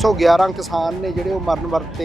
111 ਕਿਸਾਨ ਨੇ ਜਿਹੜੇ ਉਹ ਮਰਨ ਵਰਤ।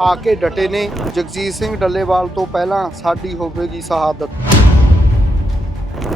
ਆ ਕੇ ਡਟੇ ਨੇ। ਜਗਜੀਤ ਸਿੰਘ ਡੱਲੇਵਾਲ ਤੋਂ ਪਹਿਲਾਂ ਸਾਡੀ ਹੋਵੇਗੀ ਸ਼ਹਾਦਤ।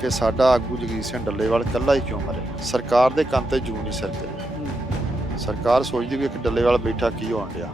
ਕਿ ਸਾਡਾ ਆਗੂ ਜਗਜੀਤ ਸਿੰਘ ਡੱਲੇਵਾਲ ਇਕੱਲਾ ਹੀ ਕਿਉਂ ਮਰੇ? ਸਰਕਾਰ ਦੇ ਕੰਨ ਤੇ ਜੂ ਨਹੀਂ ਸਰਕਦੀ ਸਰਕਾਰ ਸੋਚਦੀ ਵੀ ਇੱਕ ਡੱਲੇਵਾਲ ਬੈਠਾ ਕੀ ਹੋਣ ਡਿਆ।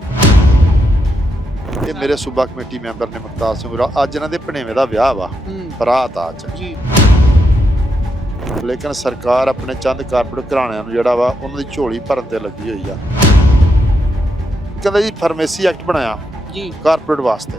ਇਹ ਮੇਰੇ ਸੂਬਾ ਕਮੇਟੀ ਮੈਂਬਰ ਨੇ ਮੁਖਤਾਰ ਸਿੰਘ ਅੱਜ ਇਹਨਾਂ ਦੇ ਭਣੇਵੇਂ ਦਾ ਵਿਆਹ ਵਾ। ਬਰਾਤ ਆ ਅੱਜ। ਜੀ। ਲੇਕਿਨ ਸਰਕਾਰ ਆਪਣੇ ਚੰਦ ਕਾਰਪੋਰੇਟ ਘਰਾਣਿਆਂ ਨੂੰ ਜਿਹੜਾ ਵਾ ਉਹਨਾਂ ਦੀ ਝੋਲੀ ਭਰਨ ਤੇ ਲੱਗੀ ਹੋਈ ਆ। ਕਹਿੰਦਾ ਜੀ ਫਾਰਮੇਸੀ ਐਕਟ ਬਣਾਇਆ ਜੀ। ਕਾਰਪੋਰੇਟ ਵਾਸਤੇ।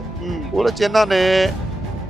ਉਹਦੇ ਚ ਇਹਨਾਂ ਨੇ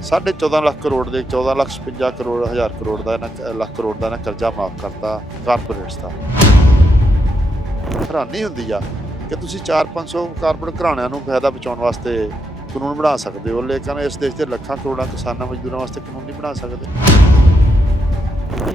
14.5 ਲੱਖ ਕਰੋੜ ਦੇ 14 ਲੱਖ 56 ਕਰੋੜ ਹਜ਼ਾਰ ਕਰੋੜ ਦਾ ਇਹਨਾਂ ਲੱਖ ਕਰੋੜ ਦਾ ਇਹਨਾਂ ਕਰਜ਼ਾ ਮਾਫ ਕਰਤਾ ਕਾਰਪੋਰੇਟਸ ਦਾ। ਹੈਰਾਨੀ ਹੁੰਦੀ ਆ ਕਿ ਤੁਸੀਂ 4-500 ਕਾਰਪੋਰੇਟ ਘਰਾਣਿਆਂ ਨੂੰ ਫਾਇਦਾ ਪਹੁੰਚਾਉਣ ਵਾਸਤੇ ਕਾਨੂੰਨ ਬਣਾ ਸਕਦੇ ਹੋ ਲੇਕਿਨ ਇਸ ਦੇਸ਼ ਦੇ ਲੱਖਾਂ ਕਰੋੜਾਂ ਕਿਸਾਨਾਂ ਮਜ਼ਦੂਰਾਂ ਵਾਸਤੇ ਕਾਨੂੰਨ ਨਹੀਂ ਬਣਾ ਸਕਦੇ।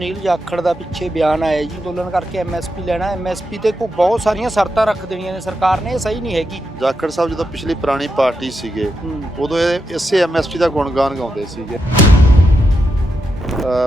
ਅਨਿਲ ਜਾਖੜ ਦਾ ਪਿੱਛੇ ਬਿਆਨ ਆਇਆ ਜੀ ਅੰਦੋਲਨ ਕਰਕੇ ਐਮਐਸਪੀ ਲੈਣਾ। ਐਮਐਸਪੀ ਤੇ ਕੋ ਬਹੁਤ ਸਾਰੀਆਂ ਸ਼ਰਤਾਂ ਰੱਖ ਦੇਣੀਆਂ ਨੇ। ਸਰਕਾਰ ਨੇ ਇਹ ਸਹੀ ਨਹੀਂ ਹੈਗੀ। ਜਾਖੜ ਸਾਹਿਬ ਜਦੋਂ ਪਿਛਲੀ ਪੁਰਾਣੀ ਪਾਰਟੀ ਸੀਗੇ ਉਦੋਂ ਇਹ ਇਸੇ ਐਮਐਸਪੀ ਦਾ ਗੁਣਗਾਨ ਗਾਉਂਦੇ ਸੀਗੇ।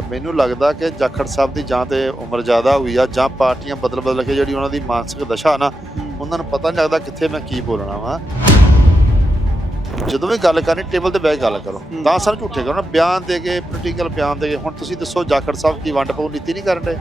ਮੈਨੂੰ ਲੱਗਦਾ ਕਿ ਜਾਖੜ ਸਾਹਿਬ ਦੀ ਜਾਂ ਤੇ ਉਮਰ ਜ਼ਿਆਦਾ ਹੋਈ ਆ ਜਾਂ ਪਾਰਟੀਆਂ ਬਦਲ ਬਦਲ ਕੇ ਜਿਹੜੀ ਉਹਨਾਂ ਦੀ ਮਾਨਸਿਕ ਦਸ਼ਾ ਨਾ ਉਹਨਾਂ ਨੂੰ ਪਤਾ ਨਹੀਂ ਲੱਗਦਾ ਕਿੱਥੇ ਮੈਂ ਕੀ ਬੋਲਣਾ ਵਾ। ਜਦੋਂ ਵੀ ਗੱਲ ਕਰਨੀ ਟੇਬਲ ਤੇ ਬਹਿ ਕੇ ਗੱਲ ਕਰੋ। ਤਾਂ ਸਭ ਝੂਠੇ ਕਰੋ ਨਾ ਬਿਆਨ ਦੇ ਕੇ ਪੋਲੀਟੀਕਲ ਬਿਆਨ ਦੇ ਕੇ। ਹੁਣ ਤੁਸੀਂ ਦੱਸੋ ਜਾਖੜ ਸਾਹਿਬ ਕੀ ਵੰਡ ਪਾਉ ਨੀਤੀ ਨਹੀਂ ਕਰਨ ਦੇ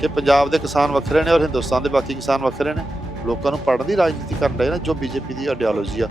ਕਿ ਪੰਜਾਬ ਦੇ ਕਿਸਾਨ ਵੱਖਰੇ ਨੇ ਔਰ ਹਿੰਦੁਸਤਾਨ ਦੇ ਬਾਕੀ ਕਿਸਾਨ ਵੱਖਰੇ ਨੇ? ਲੋਕਾਂ ਨੂੰ ਪੜਨ ਦੀ ਰਾਜਨੀਤੀ ਕਰਨ ਦੇ ਨਾ ਜੋ ਬੀਜੇਪੀ ਦੀ ਆਈਡੀਓਲੋਜੀ ਆ।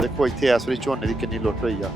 ਦੇਖੋ ਇੱਥੇ ਇਸ ਵਾਰੀ ਝੋਨੇ ਦੀ ਕਿੰਨੀ ਲੁੱਟ ਹੋਈ ਆ।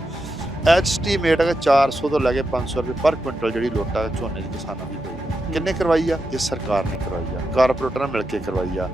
ਐਸਟੀਮੇਟ ਹੈ ਕਿ 400 ਤੋਂ ਲੈ ਕੇ 500 ਰੁਪਏ ਪਰ ਕੁਇੰਟਲ ਜਿਹੜੀ ਲੁੱਟ ਆ ਝੋਨੇ ਦੀ ਕਿਸਾਨਾਂ ਦੀ ਹੋਈ। ਕਿੰਨੇ ਕਰਵਾਈ ਆ? ਇਹ ਸਰਕਾਰ ਨੇ ਕਰਵਾਈ ਆ। ਕਾਰਪੋਰੇਟਰ ਨਾਲ ਮਿਲ ਕੇ ਕਰਵਾਈ ਆ।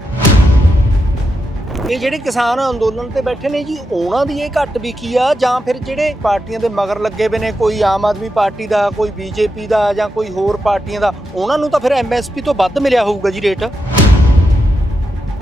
ਇਹ ਜਿਹੜੇ ਕਿਸਾਨ ਅੰਦੋਲਨ ਤੇ ਬੈਠੇ ਨੇ ਜੀ, ਉਹਨਾਂ ਦੀ ਇਹ ਘੱਟ ਵਿਕੀ ਆ, ਜਾਂ ਫਿਰ ਜਿਹੜੇ ਪਾਰਟੀਆਂ ਦੇ ਮਗਰ ਲੱਗੇ ਵੇ ਨੇ, ਕੋਈ ਆਮ ਆਦਮੀ ਪਾਰਟੀ ਦਾ, ਕੋਈ ਬੀਜੇਪੀ ਦਾ, ਜਾਂ ਕੋਈ ਹੋਰ ਪਾਰਟੀਆਂ ਦਾ, ਉਹਨਾਂ ਨੂੰ ਤਾਂ ਫਿਰ ਐਮਐਸਪੀ ਤੋਂ ਵੱਧ ਮਿਲਿਆ ਹੋਊਗਾ ਜੀ ਰੇਟ?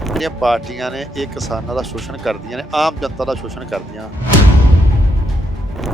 ਜਿਹੜੀਆਂ ਪਾਰਟੀਆਂ ਨੇ, ਇਹ ਕਿਸਾਨਾਂ ਦਾ ਸ਼ੋਸ਼ਣ ਕਰਦੀਆਂ ਨੇ, ਆਮ ਜਨਤਾ ਦਾ ਸ਼ੋਸ਼ਣ ਕਰਦੀਆਂ।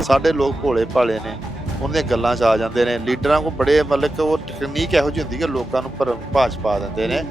ਸਾਡੇ ਲੋਕ ਭੋਲੇ ਭਾਲੇ ਨੇ ਉਹਨਾਂ ਗੱਲਾਂ 'ਚ ਆ ਜਾਂਦੇ ਨੇ, ਲੀਡਰਾਂ ਕੋ ਬੜੇ ਮਤਲਬ ਕਿ ਉਹ ਟੈਕਨੀਕ ਇਹੋ ਜਿਹੀ ਹੁੰਦੀ ਹੈ ਲੋਕਾਂ ਨੂੰ ਭਰਮ ਭਾਜ ਪਾ ਦਿੰਦੇ ਨੇ।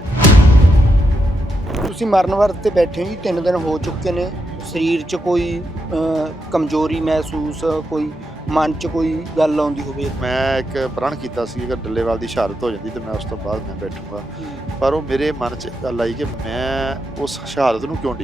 ਤੁਸੀਂ ਮਰਨ ਵਰਤ ਤੇ ਬੈਠੇ ਹੋ ਜੀ ਤਿੰਨ ਦਿਨ ਹੋ ਚੁੱਕੇ ਨੇ। ਸਰੀਰ 'ਚ ਕੋਈ ਕਮਜ਼ੋਰੀ ਮਹਿਸੂਸ ਕੋਈ ਮਨ 'ਚ ਕੋਈ ਗੱਲ ਆਉਂਦੀ ਹੋਵੇ? ਮੈਂ ਇੱਕ ਪ੍ਰਣ ਕੀਤਾ ਸੀ ਕਿ ਡੱਲੇਵਾਲ ਦੀ ਸ਼ਹਾਦਤ ਹੋ ਜਾਂਦੀ ਤੇ ਮੈਂ ਉਸ ਤੋਂ ਬਾਅਦ ਮੈਂ ਬੈਠੂਗਾ। ਪਰ ਉਹ ਮੇਰੇ ਮਨ 'ਚ ਗੱਲ ਆਈ ਕਿ ਮੈਂ ਉਸ ਸ਼ਹਾਦਤ ਨੂੰ ਕਿਉਂ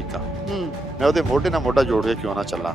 ਹੂੰ। ਮੈਂ ਉਹਦੇ ਮੋਢੇ ਨਾਲ ਮੋਢਾ ਜੋੜ ਕੇ ਕਿਉਂ ਨਾ ਚੱਲਾਂ?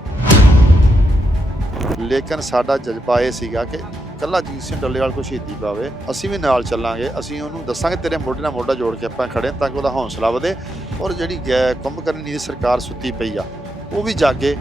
ਲੇਕਿਨ ਸਾਡਾ ਜਜ਼ਬਾ ਇਹ ਸੀਗਾ ਕਿ ਕੱਲਾ ਜੀਤ ਸਿੰਘ ਡੱਲੇਵਾਲ ਕੋ ਸ਼ਹੀਦੀ ਪਾਵੇ, ਅਸੀਂ ਵੀ ਨਾਲ ਚੱਲਾਂਗੇ, ਅਸੀਂ ਉਹਨੂੰ ਦੱਸਾਂਗੇ ਤੇਰੇ ਮੋਢੇ ਨਾਲ ਮੋਢਾ ਜੋੜ ਕੇ ਆਪਾਂ ਖੜੇ ਤਾਂ ਕਿ ਉਹਦਾ ਹੌਸਲਾ ਵਧੇ ਔਰ ਜਿਹੜੀ ਗੈ- ਕੁੰਭਕਰਨੀ ਦੀ ਸਰਕਾਰ ਸੁੱਤੀ ਪਈ ਆ, ਉਹ ਵੀ ਜਾਗੇ।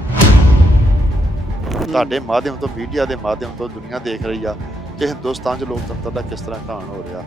ਤੁਹਾਡੇ ਮਾਧਿਅਮ ਤੋਂ, ਮੀਡੀਆ ਦੇ ਮਾਧਿਅਮ ਤੋਂ ਦੁਨੀਆ ਦੇਖ ਰਹੀ ਆ ਕਿ ਹਿੰਦੁਸਤਾਨ 'ਚ ਲੋਕਤੰਤਰ ਦਾ ਕਿਸ ਤਰ੍ਹਾਂ ਘਾਣ ਹੋ ਰਿਹਾ।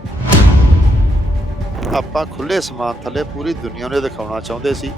ਆਪਾਂ ਖੁੱਲੇ ਸਮਾਨ ਥੱਲੇ ਪੂਰੀ ਦੁਨੀਆ ਨੂੰ ਇਹ ਦਿਖਾਉਣਾ ਚਾਹੁੰਦੇ ਸੀ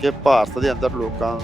ਕਿ ਭਾਰਤ ਦੇ ਅੰਦਰ ਲੋਕਾਂ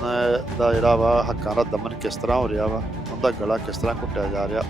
ਦਾ ਜਿਹੜਾ ਵਾ, ਹੱਕਾਂ ਦਾ ਦਮਨ ਕਿਸ ਤਰ੍ਹਾਂ ਹੋ ਰਿਹਾ ਵਾ। ਉਹਦਾ ਗਲਾ ਕਿਸ ਤਰ੍ਹਾਂ ਘੁੱਟਿਆ ਜਾ ਰਿਹਾ?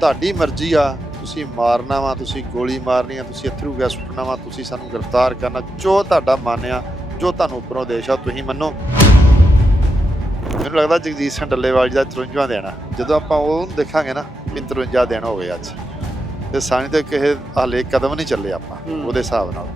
ਤੁਹਾਡੀ ਮਰਜ਼ੀ ਆ ਤੁਸੀਂ ਮਾਰਨਾ ਵਾ ਤੁਸੀਂ ਗੋਲੀ ਮਾਰਨੀ ਆ ਤੁਸੀਂ ਅਥਰੂ ਗੈਸ ਸੁੱਟਣਾ ਵਾ ਤੁਸੀਂ ਸਾਨੂੰ ਗ੍ਰਿਫਤਾਰ ਕਰਨਾ। ਜੋ ਤੁਹਾਡਾ ਮਨ ਆ ਜੋ ਤੁਹਾਨੂੰ ਉੱਪਰੋਂ ਦੇਸ਼ ਆ ਤੁਸੀਂ ਮੰਨੋ। ਮੈਨੂੰ ਲੱਗਦਾ ਜਗਜੀਤ ਸਿੰਘ ਡੱਲੇਵਾਲ ਜੀ ਦਾ 53 ਦੇਣਾ ਜਦੋਂ ਆਪਾਂ ਉਹ ਦੇਖਾਂਗੇ ਨਾ ਵੀ 53 ਦਿਨ ਹੋ ਗਏ ਅੱਜ। ਤੇ ਸਾਨੀ ਤੇ ਕਿਸੇ ਹਾਲੇ ਕਦਮ ਨਹੀਂ ਚੱਲੇ ਆਪਾਂ। ਉਹਦੇ ਹਿਸਾਬ ਨਾਲ।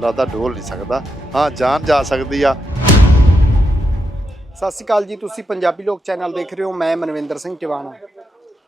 ਲੱਗਦਾ ਡੋਲ ਨਹੀਂ ਸਕਦਾ। ਹਾਂ ਜਾਨ ਜਾ ਸਕਦੀ ਆ। ਸਤਿ ਸ਼੍ਰੀ ਅਕਾਲ ਜੀ, ਤੁਸੀਂ ਪੰਜਾਬੀ ਲੋਕ ਚੈਨਲ ਦੇਖ ਰਹੇ ਹੋ, ਮੈਂ ਮਨਵਿੰਦਰ ਸਿੰਘ ਟਿਵਾਣਾ।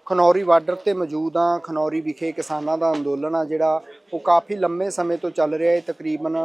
ਖਨੌਰੀ ਬਾਰਡਰ ਤੇ ਮੌਜੂਦ ਹਾਂ, ਖਨੌਰੀ ਵਿਖੇ ਕਿਸਾਨਾਂ ਦਾ ਅੰਦੋਲਨ ਆ ਜਿਹੜਾ ਉਹ ਕਾਫੀ ਲੰਮੇ ਸਮੇਂ ਤੋਂ ਚੱਲ ਰਿਹਾ ਹੈ ਤਕਰੀਬਨ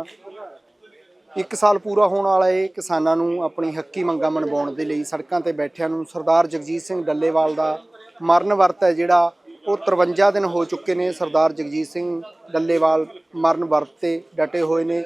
1 ਸਾਲ ਪੂਰਾ ਹੋਣ ਵਾਲਾ ਹੈ। ਕਿਸਾਨਾਂ ਨੂੰ ਆਪਣੀ ਹੱਕੀ ਮੰਗਾਂ ਮਨਵਾਉਣ ਦੇ ਲਈ ਸੜਕਾਂ ਤੇ ਬੈਠਿਆਂ ਨੂੰ ਸਰਦਾਰ ਜਗਜੀਤ ਸਿੰਘ ਡੱਲੇਵਾਲ ਦਾ ਮਰਨ ਵਰਤ ਹੈ ਜਿਹੜਾ ਉਹ 53 ਦਿਨ ਹੋ ਚੁੱਕੇ ਨੇ। ਸਰਦਾਰ ਜਗਜੀਤ ਸਿੰਘ ਡੱਲੇਵਾਲ ਮਰਨ ਵਰਤ ਤੇ ਡਟੇ ਹੋਏ ਨੇ।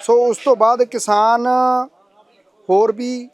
ਸੋ ਉਸ ਤੋਂ ਬਾਅਦ ਕਿਸਾਨ ਹੋਰ ਵੀ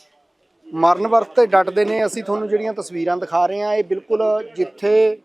ਮਰਨ ਵਰਤ ਤੇ ਡਟਦੇ ਨੇ। ਅਸੀਂ ਤੁਹਾਨੂੰ ਜਿਹੜੀਆਂ ਤਸਵੀਰਾਂ ਦਿਖਾ ਰਹੇ ਹਾਂ, ਇਹ ਬਿਲਕੁਲ ਜਿੱਥੇ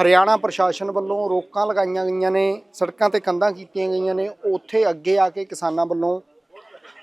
ਹਰਿਆਣਾ ਪ੍ਰਸ਼ਾਸਨ ਵੱਲੋਂ ਰੋਕਾਂ ਲਗਾਈਆਂ ਗਈਆਂ ਨੇ, ਸੜਕਾਂ ਤੇ ਕੰਧਾਂ ਕੀਤੀਆਂ ਗਈਆਂ ਨੇ, ਉੱਥੇ ਅੱਗੇ ਆ ਕੇ ਕਿਸਾਨਾਂ ਵੱਲੋਂ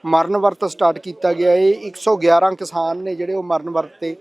ਮਰਨ ਵਰਤ ਸਟਾਰਟ ਕੀਤਾ ਗਿਆ। ਹੈ 111 ਕਿਸਾਨ ਨੇ ਜਿਹੜੇ ਉਹ ਮਰਨ ਵਰਤ ਤੇ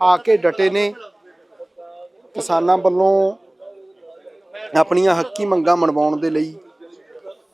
ਆ ਕੇ ਡਟੇ ਨੇ। ਕਿਸਾਨਾਂ ਵੱਲੋਂ ਆਪਣੀਆਂ ਹੱਕੀ ਮੰਗਾਂ ਮਨਵਾਉਣ ਦੇ ਲਈ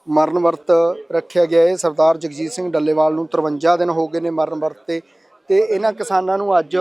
ਮਰਨ ਵਰਤ ਰੱਖਿਆ ਗਿਆ। ਹੈ ਸਰਦਾਰ ਜਗਜੀਤ ਸਿੰਘ ਡੱਲੇਵਾਲ ਨੂੰ 53 ਦਿਨ ਹੋ ਗਏ ਨੇ ਮਰਨ ਵਰਤ ਤੇ। ਤੇ ਇਹਨਾਂ ਕਿਸਾਨਾਂ ਨੂੰ ਅੱਜ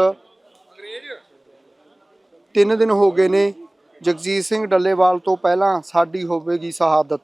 ਤਿੰਨ ਦਿਨ ਹੋ ਗਏ ਨੇ ਜਗਜੀਤ ਸਿੰਘ ਡੱਲੇਵਾਲ ਤੋਂ ਪਹਿਲਾਂ ਸਾਡੀ ਹੋਵੇਗੀ ਸ਼ਹਾਦਤ।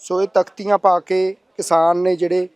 ਸੋ ਇਹ ਤਖਤੀਆਂ ਪਾ ਕੇ ਕਿਸਾਨ ਨੇ ਜਿਹੜੇ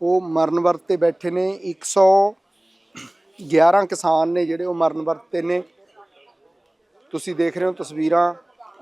ਉਹ ਮਰਨ ਵਰਤ ਤੇ ਬੈਠੇ ਨੇ 111 ਕਿਸਾਨ ਨੇ ਜਿਹੜੇ ਉਹ ਮਰਨ ਵਰਤ ਤੇ ਨੇ। ਤੁਸੀਂ ਦੇਖ ਰਹੇ ਹੋ ਤਸਵੀਰਾਂ,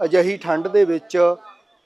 ਅਜਿਹੀ ਠੰਡ ਦੇ ਵਿੱਚ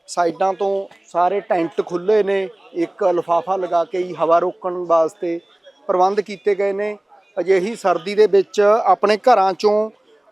ਸਾਈਡਾਂ ਤੋਂ ਸਾਰੇ ਟੈਂਟ ਖੁੱਲੇ ਨੇ, ਇੱਕ ਲਫਾਫਾ ਲਗਾ ਕੇ ਹੀ ਹਵਾ ਰੋਕਣ ਵਾਸਤੇ ਪ੍ਰਬੰਧ ਕੀਤੇ ਗਏ ਨੇ। ਅਜਿਹੀ ਸਰਦੀ ਦੇ ਵਿੱਚ ਆਪਣੇ ਘਰਾਂ ਚੋਂ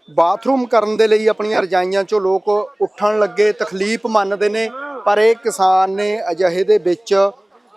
ਬਾਥਰੂਮ ਕਰਨ ਦੇ ਲਈ ਆਪਣੀਆਂ ਰਜਾਈਆਂ ਚੋਂ ਲੋਕ ਉੱਠਣ ਲੱਗੇ, ਤਕਲੀਫ ਮੰਨਦੇ ਨੇ। ਪਰ ਇਹ ਕਿਸਾਨ ਨੇ ਅਜਿਹੇ ਦੇ ਵਿੱਚ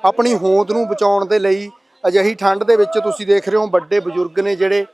ਆਪਣੀ ਹੋਂਦ ਨੂੰ ਬਚਾਉਣ ਦੇ ਲਈ ਅਜਿਹੀ ਠੰਡ ਦੇ ਵਿੱਚ ਤੁਸੀਂ ਦੇਖ ਰਹੇ ਹੋ ਵੱਡੇ ਬਜ਼ੁਰਗ ਨੇ ਜਿਹੜੇ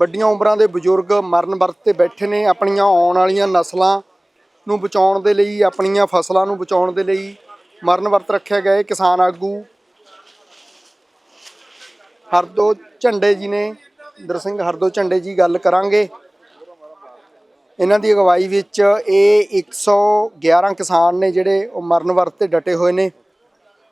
ਵੱਡੀਆਂ ਉਮਰਾਂ ਦੇ ਬਜ਼ੁਰਗ ਮਰਨ ਵਰਤ ਤੇ ਬੈਠੇ ਨੇ ਆਪਣੀਆਂ ਆਉਣ ਵਾਲੀਆਂ ਨਸਲਾਂ ਨੂੰ ਬਚਾਉਣ ਦੇ ਲਈ, ਆਪਣੀਆਂ ਫਸਲਾਂ ਨੂੰ ਬਚਾਉਣ ਦੇ ਲਈ ਮਰਨ ਵਰਤ ਰੱਖਿਆ ਗਿਆ। ਹੈ ਕਿਸਾਨ ਆਗੂ ਹਰਦੋ ਝੰਡੇ ਜੀ ਨੇ ਇੰਦਰ ਸਿੰਘ ਹਰਦੋ ਝੰਡੇ ਜੀ ਗੱਲ ਕਰਾਂਗੇ। ਇਹਨਾਂ ਦੀ ਅਗਵਾਈ ਵਿੱਚ ਇਹ 111 ਕਿਸਾਨ ਨੇ ਜਿਹੜੇ ਉਹ ਮਰਨ ਵਰਤ ਤੇ ਡਟੇ ਹੋਏ ਨੇ।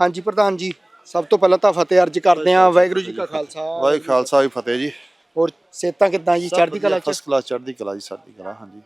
ਹਾਂਜੀ ਪ੍ਰਧਾਨ ਜੀ ਸਭ ਤੋਂ ਪਹਿਲਾਂ ਤਾਂ ਫਤਿਹ ਅਰਜ ਕਰਦੇ ਹਾਂ। ਵਾਹਿਗੁਰੂ ਜੀ ਕਾ ਖਾਲਸਾ। ਵਾਹਿ ਖਾਲਸਾ ਵੀ ਫਤਿਹ ਜੀ। ਹੋਰ ਸੇਤਾਂ ਕਿੱਦਾਂ ਜੀ? ਚੜ੍ਹਦੀ ਕਲਾ ਚ? ਫਸਟ ਕਲਾਸ ਚੜ੍ਹਦੀ ਕਲਾ ਜੀ ਸਾਡੀ ਕਲਾ ਹਾਂਜੀ।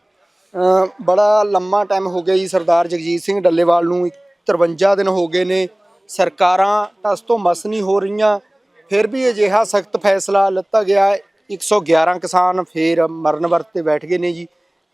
ਬੜਾ ਲੰਮਾ ਟਾਈਮ ਹੋ ਗਿਆ ਜੀ ਸਰਦਾਰ ਜਗਜੀਤ ਸਿੰਘ ਡੱਲੇਵਾਲ ਨੂੰ। 53 ਦਿਨ ਹੋ ਗਏ ਨੇ। ਸਰਕਾਰਾਂ ਟਸ ਤੋਂ ਮਸ ਨਹੀਂ ਹੋ ਰਹੀਆਂ। ਫਿਰ ਵੀ ਅਜਿਹਾ ਸਖਤ ਫੈਸਲਾ ਲਿੱਤਾ ਗਿਆ। 111 ਕਿਸਾਨ ਫੇਰ ਮਰਨ ਵਰਤ ਤੇ ਬੈਠ ਗਏ ਨੇ ਜੀ।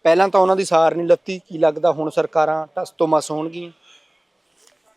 ਪਹਿਲਾਂ ਤਾਂ ਉਹਨਾਂ ਦੀ ਸਾਰ ਨਹੀਂ ਲੱਤੀ। ਕੀ ਲੱਗਦਾ ਹੁਣ ਸਰਕਾਰਾਂ ਟਸ ਤੋਂ ਮਸ ਹੋਣਗੀਆਂ?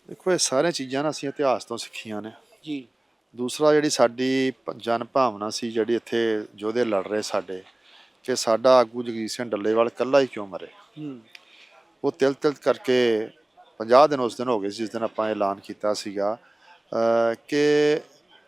ਦੇਖੋ ਇਹ ਸਾਰੀਆਂ ਚੀਜ਼ਾਂ ਨਾ ਅਸੀਂ ਇਤਿਹਾਸ ਤੋਂ ਸਿੱਖੀਆਂ ਨੇ। ਜੀ। ਦੂਸਰਾ ਜਿਹੜੀ ਸਾਡੀ ਜਨ ਭਾਵਨਾ ਸੀ ਜਿਹੜੀ ਇੱਥੇ ਯੋਧੇ ਲੜ ਰਹੇ ਸਾਡੇ ਕਿ ਸਾਡਾ ਆਗੂ ਜਗਜੀਤ ਸਿੰਘ ਡੱਲੇਵਾਲ ਕੱਲਾ ਹੀ ਕਿਉਂ ਮਰੇ? ਉਹ ਤਿਲ ਤਿਲ ਕਰਕੇ 50 ਦਿਨ ਉਸ ਦਿਨ ਹੋ ਗਏ ਸੀ ਜਿਸ ਦਿਨ ਆਪਾਂ ਐਲਾਨ ਕੀਤਾ ਸੀਗਾ। ਕਿ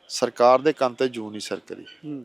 ਸਰਕਾਰ ਦੇ ਕੰਨ ਤੇ ਜੂ ਨਹੀਂ ਸਰਕਰੀ ਹੂੰ।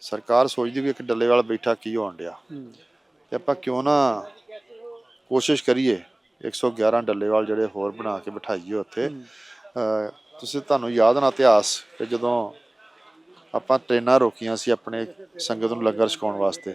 ਸਰਕਾਰ ਸੋਚਦੀ ਵੀ ਇੱਕ ਡੱਲੇਵਾਲ ਬੈਠਾ ਕੀ ਹੋਣ ਡਿਆ। ਹੂੰ। ਤੇ ਆਪਾਂ ਕਿਉਂ ਨਾ ਕੋਸ਼ਿਸ਼ ਕਰੀਏ 111 ਡੱਲੇਵਾਲ ਜਿਹੜੇ ਹੋਰ ਬਣਾ ਕੇ ਬਿਠਾਈਏ ਉੱਥੇ। ਤੁਸੀਂ ਤੁਹਾਨੂੰ ਯਾਦ ਨਾ ਇਤਿਹਾਸ ਕਿ ਜਦੋਂ ਆਪਾਂ ਟ੍ਰੇਨਾਂ ਰੋਕੀਆਂ ਸੀ ਆਪਣੇ ਸੰਗਤ ਨੂੰ ਲੰਗਰ ਛਕਾਉਣ ਵਾਸਤੇ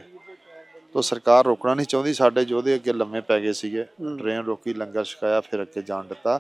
ਤੋਂ ਸਰਕਾਰ ਰੋਕਣਾ ਨਹੀਂ ਚਾਹੁੰਦੀ ਸਾਡੇ ਯੋਧੇ ਅੱਗੇ ਲੰਮੇ ਪੈ ਗਏ ਸੀਗੇ। ਟ੍ਰੇਨ ਰੋਕੀ ਲੰਗਰ ਛਕਾਇਆ ਫਿਰ ਅੱਗੇ ਜਾਣ ਦਿੱਤਾ।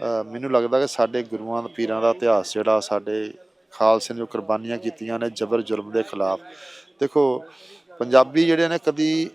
ਮੈਨੂੰ ਲੱਗਦਾ ਕਿ ਸਾਡੇ ਗੁਰੂਆਂ ਦੇ, ਪੀਰਾਂ ਦਾ ਇਤਿਹਾਸ ਜਿਹੜਾ ਸਾਡੇ ਖਾਲਸੇ ਨੇ ਜੋ ਕੁਰਬਾਨੀਆਂ ਕੀਤੀਆਂ ਨੇ ਜ਼ਬਰ ਜ਼ੁਲਮ ਦੇ ਖਿਲਾਫ। ਦੇਖੋ, ਪੰਜਾਬੀ ਜਿਹੜੇ ਨੇ ਕਦੀ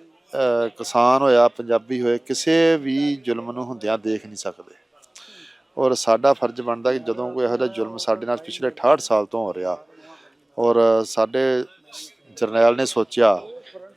ਕਿਸਾਨ ਹੋਇਆ, ਪੰਜਾਬੀ ਹੋਏ, ਕਿਸੇ ਵੀ ਜ਼ੁਲਮ ਨੂੰ ਹੁੰਦਿਆਂ ਦੇਖ ਨਹੀਂ ਸਕਦੇ। ਔਰ ਸਾਡਾ ਫਰਜ਼ ਬਣਦਾ ਕਿ ਜਦੋਂ ਕੋਈ ਇਹੋ ਜਿਹਾ ਜ਼ੁਲਮ ਸਾਡੇ ਨਾਲ ਪਿਛਲੇ 68 ਸਾਲ ਤੋਂ ਹੋ ਰਿਹਾ, ਔਰ ਸਾਡੇ ਜਰਨੈਲ ਨੇ ਸੋਚਿਆ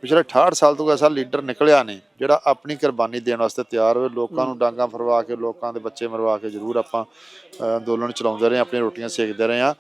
ਪਿਛਲੇ 68 ਸਾਲ ਤੋਂ ਐਸਾ ਲੀਡਰ ਨਿਕਲਿਆ ਨਹੀਂ ਜਿਹੜਾ ਆਪਣੀ ਕੁਰਬਾਨੀ ਦੇਣ ਵਾਸਤੇ ਤਿਆਰ ਹੋਵੇ। ਲੋਕਾਂ ਨੂੰ ਡਾਂਗਾ ਫਰਵਾ ਕੇ ਲੋਕਾਂ ਦੇ ਬੱਚੇ ਮਰਵਾ ਕੇ ਜ਼ਰੂਰ ਆਪਾਂ ਅੰਦੋਲਨ ਚਲਾਉਂਦੇ ਰਹੇ ਆਪਣੀਆਂ ਰੋਟੀਆਂ ਸੇਕਦੇ ਰਹੇ ਆ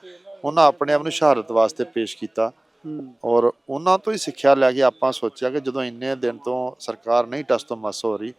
ਉਹਨਾਂ ਆਪਣੇ ਆਪ ਨੂੰ ਸ਼ਹਾਦਤ ਵਾਸਤੇ ਪੇਸ਼ ਕੀਤਾ। ਔਰ ਉਹਨਾਂ ਤੋਂ ਹੀ ਸਿੱਖਿਆ ਲੈ ਕੇ ਆਪਾਂ ਸੋਚਿਆ ਕਿ ਜਦੋਂ ਇੰਨੇ ਦਿਨ ਤੋਂ ਸਰਕਾਰ ਨਹੀਂ ਟਸ ਤੋਂ ਮਸ ਹੋ ਰਹੀ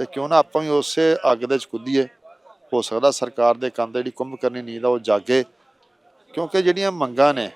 ਤੇ ਕਿਉਂ ਨਾ ਆਪਾਂ ਵੀ ਉਸੇ ਅੱਗ ਦੇ ਚ ਕੁੱਦੀਏ। ਹੋ ਸਕਦਾ ਸਰਕਾਰ ਦੇ ਕੰਨ ਜਿਹੜੀ ਕੁੰਭ ਕਰਨੀ ਨੀਂਦ ਆ ਉਹ ਜਾਗੇ। ਕਿਉਂਕਿ ਜਿਹੜੀਆਂ ਮੰਗਾਂ ਨੇ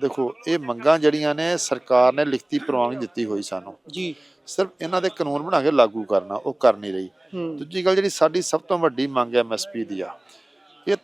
ਦੇਖੋ ਇਹ ਮੰਗਾਂ ਜਿਹੜੀਆਂ ਨੇ ਸਰਕਾਰ ਨੇ ਲਿਖਤੀ ਪ੍ਰਵਾਨਗੀ ਦਿੱਤੀ ਹੋਈ ਸਾਨੂੰ। ਜੀ। ਸਿਰਫ ਇਹਨਾਂ ਦੇ ਕਾਨੂੰਨ ਬਣਾ ਕੇ ਲਾਗੂ ਕਰਨਾ ਉਹ ਕਰ ਨਹੀਂ ਰਹੀ। ਦੂਜੀ ਗੱਲ ਜਿਹੜੀ ਸਾਡੀ ਸਭ ਤੋਂ ਵੱਡੀ ਮੰਗ ਹੈ ਐਮਐਸਪੀ ਦੀ ਆ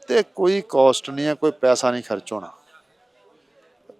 ਤੇ ਕੋਈ ਕਾਸਟ ਨਹੀਂ ਹੈ ਕੋਈ ਪੈਸਾ ਨਹੀਂ ਖਰਚ ਹੋਣਾ।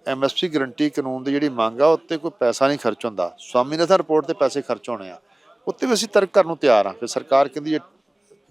ਐਮਐਸਪੀ ਗਰੰਟੀ ਕਾਨੂੰਨ ਦੀ ਜਿਹੜੀ ਮੰਗ ਆ ਉੱਤੇ ਕੋਈ ਪੈਸਾ ਨਹੀਂ ਖਰਚ ਹੁੰਦਾ। ਸਵਾਮੀਨਾਥਨ ਰਿਪੋਰਟ ਤੇ ਪੈਸੇ ਖਰਚ ਹੋਣੇ ਆ। ਉੱਤੇ ਵੀ ਅਸੀਂ ਤਰਕ ਕਰਨ ਨੂੰ ਤਿਆਰ ਆ। ਕਿ ਸਰਕਾਰ ਕਹਿੰਦੀ ਹੈ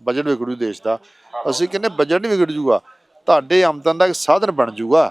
ਬਜਟ ਵਿਗੜੂ ਦੇਸ਼ ਦਾ। ਅਸੀਂ ਕਹਿੰਦੇ ਬਜਟ ਨਹੀਂ ਵਿਗੜ ਜੂਗਾ। ਤੁਹਾਡੇ ਆਮਦਨ ਦਾ ਸਾਧਨ ਬਣ ਜੂਗਾ।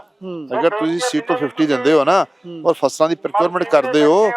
ਅਗਰ ਤੁਸੀਂ ਸੀਟ ਤੋਂ 50 ਦਿੰਦੇ ਹੋ ਨਾ ਔਰ ਫਸਲਾਂ ਦੀ ਪ੍ਰੋਕਿਉਰਮੈਂਟ ਕਰਦੇ ਹੋ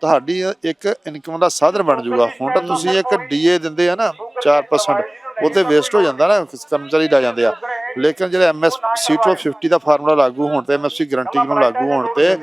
ਤੁਹਾਡੀ ਇੱਕ ਇਨਕਮ ਦਾ ਸਾਧਨ ਬਣ ਜਾਊਗਾ ਹੁਣ ਤਾਂ ਤੁਸੀਂ ਇੱਕ ਡੀਏ ਦਿੰਦੇ ਆ ਨਾ 4% ਉਹ ਤੇ ਵੇਸਟ ਹੋ ਜਾਂਦਾ ਨਾ ਕਰਮਚਾਰੀ ਲਾ ਜਾਂਦੇ ਆ। ਲੇਕਿਨ ਜਿਹੜਾ ਐਮਐਸ ਸੀਟ ਆਫ 50 ਦਾ ਫਾਰਮੂਲਾ ਲਾਗੂ ਹੋਣ ਤੇ ਐਮਐਸਪੀ ਗਰੰਟੀ ਨੂੰ ਲਾਗੂ ਹੋਣ ਤੇ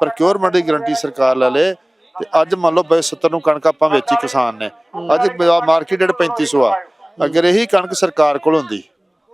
ਪ੍ਰੋਕਿਉਰਮੈਂਟ ਦੀ ਗਰੰਟੀ ਸਰਕਾਰ ਲੈ ਲੇ ਤੇ ਅੱਜ ਮੰਨ ਲਓ ਬਈ 70 ਨੂੰ ਕਣਕ ਆਪਾਂ ਵੇਚੀ ਕਿਸਾਨ ਨੇ। ਅੱਜ ਮਾਰਕੀਟ ਰੇਟ 3500 ਆ। ਅਗਰ ਇਹੀ ਕਣਕ ਸਰਕਾਰ ਕੋਲ ਹੁੰਦੀ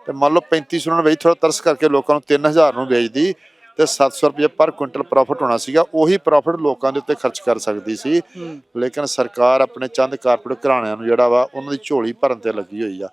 ਤੇ ਮੰਨ ਲਓ 3500 ਨਾਲ ਵੇਚ ਥੋੜਾ ਤਰਸ ਕਰਕੇ ਲੋਕਾਂ ਨੂੰ 3000 ਨੂੰ ਵੇਚਦੀ ਤੇ 700 ਰੁਪਏ ਪਰ ਕੁਇੰਟਲ ਪ੍ਰੋਫਿਟ ਹੋਣਾ ਸੀਗਾ ਉਹੀ ਪ੍ਰੋਫਿਟ ਲੋਕਾਂ ਦੇ ਉੱਤੇ ਖਰਚ ਕਰ ਸਕਦੀ ਸੀ। ਲੇਕਿਨ ਸਰਕਾਰ ਆਪਣੇ ਚੰਦ ਕਾਰਪੋਰੇਟ ਘਰਾਣਿਆਂ ਨੂੰ ਜਿਹੜਾ ਵਾ ਉਹਨਾਂ ਦੀ ਝੋਲੀ ਭਰਨ ਤੇ ਲੱਗੀ ਹੋਈ ਆ।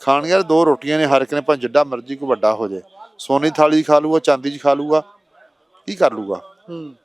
ਖਾਣੀਆਂ ਦੋ ਰੋਟੀਆਂ ਨੇ ਹਰ ਇੱਕ ਨੇ ਭਾਵੇਂ ਜਿੱਡਾ ਮਰਜ਼ੀ ਕੋ ਵੱਡਾ ਹੋ ਜੇ। ਸੋਨੀ ਥਾਲੀ ਖਾ ਲੂਗਾ ਚਾਂਦੀ 'ਚ ਖਾ ਲੂਗਾ ਕੀ ਕਰ ਲੂਗਾ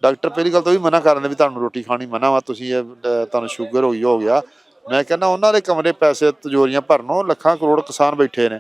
ਡਾਕਟਰ ਪਹਿਲੀ ਗੱਲ ਤਾਂ ਵੀ ਮਨਾ ਕਰਨ ਦੇ ਵੀ ਤੁਹਾਨੂੰ ਰੋਟੀ ਖਾਣੀ ਮਨਾ ਵਾ ਤੁਸੀਂ ਇਹ, ਤੁਹਾਨੂੰ ਸ਼ੂਗਰ ਹੋਈ ਹੋ ਗਿਆ। ਮੈਂ ਕਹਿੰਦਾ ਉਹਨਾਂ ਦੇ ਕਮਰੇ ਪੈਸੇ ਤਜੋਰੀਆਂ ਭਰਨੋ ਲੱਖਾਂ ਕਰੋੜ ਕਿਸਾਨ ਬੈਠੇ ਨੇ।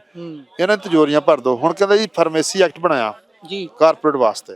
ਇਹਨਾਂ ਤਜੋਰੀਆਂ ਭਰ ਦੋ। ਹੁਣ ਕਹਿੰਦਾ ਜੀ ਫਾਰਮੇਸੀ ਐਕਟ ਬਣਾਇਆ ਜੀ। ਕਾਰਪੋਰੇਟ ਵਾਸਤੇ।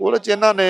ਉਹਦੇ ਚ ਇਹਨਾਂ ਨੇ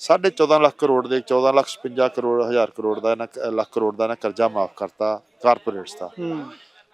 14.5 ਲੱਖ ਕਰੋੜ ਦੇ 14 ਲੱਖ 56 ਕਰੋੜ ਹਜ਼ਾਰ ਕਰੋੜ ਦਾ ਇਹਨਾਂ ਲੱਖ ਕਰੋੜ ਦਾ ਇਹਨਾਂ ਕਰਜ਼ਾ ਮਾਫ ਕਰਤਾ ਕਾਰਪੋਰੇਟਸ ਦਾ।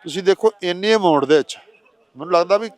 ਤੁਸੀਂ ਦੇਖੋ ਇੰਨੇ ਅਮਾਉਂਟ ਦੇ ਵਿੱਚ ਮੈਨੂੰ ਲੱਗਦਾ ਵੀ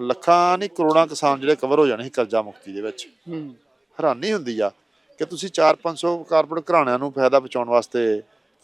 ਲੱਖਾਂ ਨਹੀਂ ਕਰੋੜਾਂ ਕਿਸਾਨ ਜਿਹੜੇ ਕਵਰ ਹੋ ਜਾਣੇ ਸੀ ਕਰਜ਼ਾ ਮੁਕਤੀ ਦੇ ਵਿੱਚ। ਹੈਰਾਨੀ ਹੁੰਦੀ ਆ ਕਿ ਤੁਸੀਂ 4-500 ਕਾਰਪੋਰੇਟ ਘਰਾਣਿਆਂ ਨੂੰ ਫਾਇਦਾ ਪਹੁੰਚਾਉਣ ਵਾਸਤੇ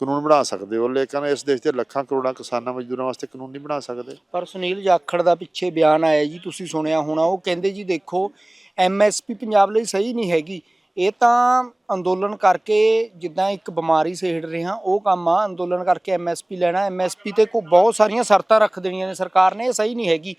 ਕਾਨੂੰਨ ਬਣਾ ਸਕਦੇ ਹੋ, ਲੇਕਿਨ ਇਸ ਦੇਸ਼ ਦੇ ਲੱਖਾਂ ਕਰੋੜਾਂ ਕਿਸਾਨਾਂ ਮਜ਼ਦੂਰਾਂ ਵਾਸਤੇ ਕਾਨੂੰਨ ਨਹੀਂ ਬਣਾ ਸਕਦੇ। ਪਰ ਸੁਨੀਲ ਜਾਖੜ ਦਾ ਪਿੱਛੇ ਬਿਆਨ ਆਇਆ ਜੀ, ਤੁਸੀਂ ਸੁਣਿਆ ਹੋਣਾ, ਉਹ ਕਹਿੰਦੇ ਜੀ ਦੇਖੋ ਐਮਐਸਪੀ ਪੰਜਾਬ ਲਈ ਸਹੀ ਨਹੀਂ ਹੈਗੀ। ਇਹ ਤਾਂ ਅੰਦੋਲਨ ਕਰਕੇ ਜਿੱਦਾਂ ਇੱਕ ਬਿਮਾਰੀ ਸੇੜ ਰਿਹਾ ਉਹ ਕੰਮ ਆ, ਅੰਦੋਲਨ ਕਰਕੇ ਐਮਐਸਪੀ ਲੈਣਾ। ਐਮਐਸਪੀ ਤੇ ਕੋ, ਬਹੁਤ ਸਾਰੀਆਂ ਸ਼ਰਤਾਂ ਰੱਖ ਦੇਣੀਆਂ ਨੇ, ਸਰਕਾਰ ਨੇ, ਇਹ ਸਹੀ ਨਹੀਂ ਹੈਗੀ।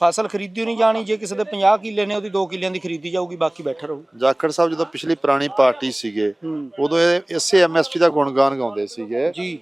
ਫਸਲ ਖਰੀਦੀ ਨਹੀਂ ਜਾਣੀ ਜੇ ਕਿਸੇ ਦੇ 50 ਕਿੱਲੇ ਨੇ ਉਹਦੀ 2 ਕਿੱਲਿਆਂ ਦੀ ਖਰੀਦੀ ਜਾਊਗੀ ਬਾਕੀ ਬੈਠਾ ਰਹੂ। ਜਾਖੜ ਸਾਹਿਬ ਜਦੋਂ ਪਿਛਲੀ ਪੁਰਾਣੀ ਪਾਰਟੀ ਸੀਗੇ ਉਦੋਂ ਇਹ ਇਸੇ ਐਮਐਸਪੀ ਦਾ ਗੁਣਗਾਨ ਗਾਉਂਦੇ ਸੀਗੇ। ਜੀ।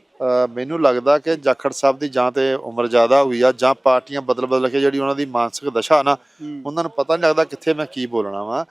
ਮੈਨੂੰ ਲੱਗਦਾ ਕਿ ਜਾਖੜ ਸਾਹਿਬ ਦੀ ਜਾਂ ਤੇ ਉਮਰ ਜ਼ਿਆਦਾ ਹੋਈ ਆ ਜਾਂ ਪਾਰਟੀਆਂ ਬਦਲ ਬਦਲ ਕੇ ਜਿਹੜੀ ਉਹਨਾਂ ਦੀ ਮਾਨਸਿਕ ਦਸ਼ਾ ਨਾ ਉਹਨਾਂ ਨੂੰ ਪਤਾ ਨਹੀਂ ਲੱਗਦਾ ਕਿੱਥੇ ਮੈਂ ਕੀ ਬੋਲਣਾ ਵਾ।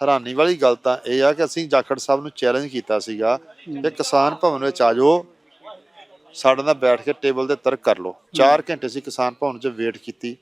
ਹੈਰਾਨੀ ਵਾਲੀ ਗੱਲ ਤਾਂ ਇਹ ਆ ਕਿ ਅਸੀਂ ਜਾਖੜ ਸਾਹਿਬ ਨੂੰ ਚੈਲੰਜ ਕੀਤਾ ਸੀਗਾ ਕਿ ਕਿਸਾਨ ਭਵਨ ਵਿੱਚ ਆ ਜਾਓ ਸਾਡੇ ਨਾਲ ਬੈਠ ਕੇ ਟੇਬਲ ਤੇ ਤਰਕ ਕਰ ਲਓ। 4 ਘੰਟੇ ਅਸੀਂ ਕਿਸਾਨ ਭਵਨ 'ਚ ਵੇਟ ਕੀਤੀ।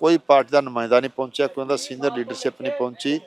ਕੋਈ ਪਾਰਟੀ ਦਾ ਨੁਮਾਇੰਦਾ ਨਹੀਂ ਪਹੁੰਚਿਆ ਕੋਈ ਉਹਦਾ ਸੀਨੀਅਰ ਲੀਡਰਸ਼ਿਪ ਨਹੀਂ ਪਹੁੰਚੀ।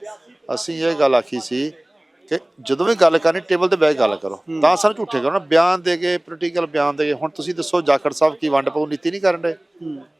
ਅਸੀਂ ਇਹ ਗੱਲ ਆਖੀ ਸੀ ਕਿ ਜਦੋਂ ਵੀ ਗੱਲ ਕਰਨੀ ਟੇਬਲ ਤੇ ਬਹਿ ਕੇ ਗੱਲ ਕਰੋ। ਤਾਂ ਸਾਨੂੰ ਝੂਠੇ ਕਰੋ ਨਾ ਬਿਆਨ ਦੇ ਕੇ ਪੋਲੀਟੀਕਲ ਬਿਆਨ ਦੇ ਕੇ। ਹੁਣ ਤੁਸੀਂ ਦੱਸੋ ਜਾਖੜ ਸਾਹਿਬ ਕੀ ਵੰਡ ਪਾਉ ਨੀਤੀ ਨਹੀਂ ਕਰਨ ਦੇ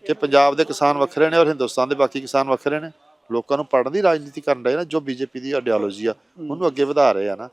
ਕਿ ਪੰਜਾਬ ਦੇ ਕਿਸਾਨ ਵੱਖਰੇ ਨੇ ਔਰ ਹਿੰਦੁਸਤਾਨ ਦੇ ਬਾਕੀ ਕਿਸਾਨ ਵੱਖਰੇ ਨੇ? ਲੋਕਾਂ ਨੂੰ ਪੜਨ ਦੀ ਰਾਜਨੀਤੀ ਕਰਨ ਰਹੇ ਨਾ ਜੋ ਬੀਜੇਪੀ ਦੀ ਆਈਡੀਓਲੋਜੀ ਆ ਉਹਨੂੰ ਅੱਗੇ ਵਧਾ ਰਹੇ ਆ ਨਾ।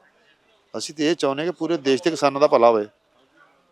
ਅਸੀਂ ਤੇ ਇਹ ਚਾਹੁੰਦੇ ਹਾਂ ਕਿ ਪੂਰੇ ਦੇਸ਼ ਦੇ ਕਿਸਾਨਾਂ ਦਾ ਭਲਾ ਹੋਵੇ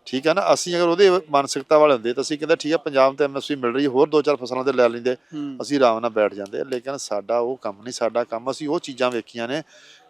ਠੀਕ ਹੈ ਨਾ ਅਸੀਂ ਅਗਰ ਉਹਦੇ ਮਾਨਸਿਕਤਾ ਵਾਲੇ ਹੁੰਦੇ ਤਾਂ ਅਸੀਂ ਕਹਿੰਦੇ ਠੀਕ ਹੈ ਪੰਜਾਬ ਤੇ ਐਮਐਸਪੀ ਮਿਲ ਰਹੀ ਹੋਰ ਦੋ ਚਾਰ ਫਸਲਾਂ ਤੇ ਲੈ ਲੈਂਦੇ। ਅਸੀਂ ਆਰਾਮ ਨਾਲ ਬੈਠ ਜਾਂਦੇ ਲੇਕਿਨ ਸਾਡਾ ਉਹ ਕੰਮ ਨਹੀਂ ਸਾਡਾ ਕੰਮ ਅਸੀਂ ਉਹ ਚੀਜ਼ਾਂ ਵੇਖੀਆਂ ਨੇ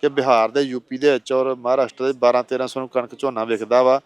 ਕਿ ਬਿਹਾਰ ਦੇ ਯੂਪੀ ਦੇ ਵਿੱਚ ਔਰ ਮਹਾਰਾਸ਼ਟਰ ਦੇ 12 1300 ਨੂੰ ਕਣਕ ਝੋਨਾ ਵਿਕਦਾ ਵਾ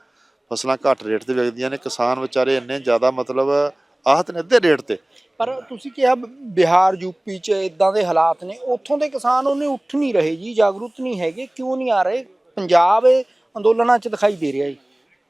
ਫਸਲਾਂ ਘੱਟ ਰੇਟ ਤੇ ਵਿਕਦੀਆਂ ਨੇ ਕਿਸਾਨ ਵਿਚਾਰੇ ਇੰਨੇ ਜ਼ਿਆਦਾ ਮਤਲਬ ਆਹਤ ਨੇ ਅੱਧੇ ਰੇਟ ਤੇ। ਪਰ ਤੁਸੀਂ ਕਿਹਾ ਬਿਹਾਰ ਯੂਪੀ ਚ ਇਦਾਂ ਦੇ ਹਾਲਾਤ ਨੇ ਉੱਥੋਂ ਦੇ ਕਿਸਾਨ ਉਹਨੇ ਉੱਠ ਨਹੀਂ ਰਹੇ ਜੀ ਜਾਗਰੂਕ ਨਹੀਂ ਹੈਗੇ ਕਿਉਂ ਨਹੀਂ ਆ ਰਹੇ? ਪੰਜਾਬ ਅੰਦੋਲਨਾਂ ਚ ਦਿਖਾਈ ਦੇ ਰਿਹਾ ਜੀ।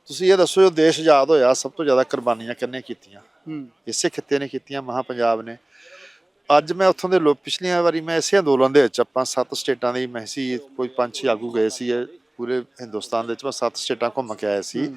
ਤੁਸੀਂ ਇਹ ਦੱਸੋ ਜੋ ਦੇਸ਼ ਆਜ਼ਾਦ ਹੋਇਆ ਸਭ ਤੋਂ ਜ਼ਿਆਦਾ ਕੁਰਬਾਨੀਆਂ ਕਿੰਨੇ ਕੀਤੀਆਂ? ਹੂੰ। ਇਸੇ ਖਿੱਤੇ ਨੇ ਕੀਤੀਆਂ ਮਹਾ ਪੰਜਾਬ ਨੇ। ਅੱਜ ਮੈਂ ਉੱਥੋਂ ਦੇ ਲੋਕ ਪਿਛਲੀਆਂ ਵਾਰੀ ਮੈਂ ਇਸੇ ਅੰਦੋਲਨ ਦੇ ਵਿੱਚ ਆਪਾਂ ਸੱਤ ਸਟੇਟਾਂ ਦੀ ਮੈਂ ਸੀ ਕੋਈ ਪੰਜ ਛੇ ਆਗੂ ਗਏ ਸੀ ਇਹ ਪੂਰੇ ਹਿੰਦੁਸਤਾਨ ਦੇ ਵਿੱਚ ਮੈਂ ਸੱਤ ਸਟੇਟਾਂ ਘੁੰਮ ਕੇ ਆਇਆ ਸੀ।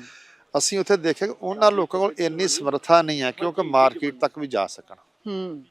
ਅਸੀਂ ਉੱਥੇ ਦੇਖਿਆ ਕਿ ਉਹਨਾਂ ਲੋਕਾਂ ਕੋਲ ਇੰਨੀ ਸਮਰੱਥਾ ਨਹੀਂ ਹੈ ਕਿ ਉਹ ਕਿ ਮਾਰਕੀਟ ਤੱਕ ਵੀ ਜਾ ਸਕਣ। ਹੂੰ।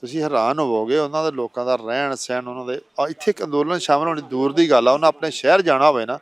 ਤੁਸੀਂ ਹੈਰਾਨ ਹੋਵੋਗੇ ਉਹਨਾਂ ਦੇ ਲੋਕਾਂ ਦਾ ਰਹਿਣ ਸਹਿਣ ਉਹਨਾਂ ਦੇ ਇੱਥੇ ਇੱਕ ਅੰਦੋਲਨ ਸ਼ਾਮਲ ਹੋਣੀ ਦੂਰ ਦੀ ਗੱਲ ਆ ਉਹਨਾਂ ਆਪਣੇ ਸ਼ਹਿਰ ਜਾਣਾ ਹੋਵੇ ਨਾ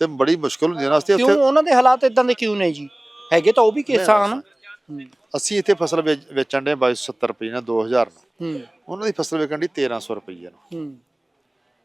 ਤੇ ਬੜੀ ਮੁਸ਼ਕਲ ਹੁੰਦੀ ਹੈ ਨਾ ਵਾਸਤੇ ਕਿਉਂ? ਉਹਨਾਂ ਦੇ ਹਾਲਾਤ ਇਦਾਂ ਦੇ ਕਿਉਂ ਨੇ ਜੀ? ਹੈਗੇ ਤਾਂ ਉਹ ਵੀ ਕਿਸਾਨ। ਹੂੰ ਅਸੀਂ ਇੱਥੇ ਫਸਲ ਵੇਚ- ਵੇਚਣ ਦੇ 2270 ਰੁਪਏ ਨਾਲ 2000 ਨੂੰ। ਹੂੰ। ਉਹਨਾਂ ਦੀ ਫਸਲ ਵਿਕਣ ਦੀ 1300 ਰੁਪਏ ਨੂੰ। ਹੂੰ।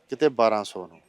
ਕਿਤੇ 1200 ਨੂੰ।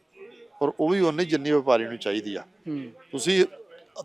ਔਰ ਉਹ ਵੀ ਉਨੀ ਜਿੰਨੀ ਵਪਾਰੀ ਨੂੰ ਚਾਹੀਦੀ ਆ। ਹੂੰ। ਤੁਸੀਂ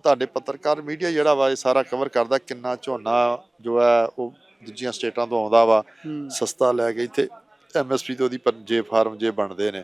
ਤੁਹਾਡੇ ਪੱਤਰਕਾਰ ਮੀਡੀਆ ਜਿਹੜਾ ਵਾ ਇਹ ਸਾਰਾ ਕਵਰ ਕਰਦਾ ਕਿੰਨਾ ਝੋਨਾ ਜੋ ਹੈ ਉਹ ਦੂਜੀਆਂ ਸਟੇਟਾਂ ਤੋਂ ਆਉਂਦਾ ਵਾ। ਹੂੰ। ਸਸਤਾ ਲੈ ਕੇ ਇੱਥੇ ਐਮਐਸਪੀ ਤੇ ਉਹਦੀ ਪਰ ਜੇ ਫਾਰਮ ਜੇ ਬਣਦੇ ਨੇ।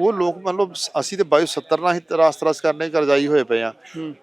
ਉਹ ਲੋਕ ਮੰਨ ਲਓ ਅਸੀਂ ਤੇ 2270 ਨਾਲ ਹੀ ਤਰਾਸ ਤਰਾਸ ਕਰਨੇ ਕਰਜਾਈ ਹੋਏ ਪਏ ਆ।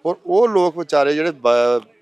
ਔਰ ਉਹ ਲੋਕ ਵਿਚਾਰੇ ਜਿਹੜੇ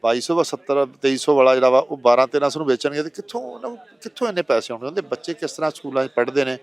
2270 2300 ਵਾਲਾ ਜਿਹੜਾ ਵਾ ਉਹ 12 1300 ਨੂੰ ਵੇਚਣਗੇ ਤੇ ਕਿੱਥੋਂ ਉਹਨਾਂ ਕਿੱਥੋਂ ਇੰਨੇ ਪੈਸੇ ਆਉਣਗੇ? ਉਹਦੇ ਬੱਚੇ ਕਿਸ ਤਰ੍ਹਾਂ ਸਕੂਲਾਂ 'ਚ ਪੜ੍ਹਦੇ ਨੇ?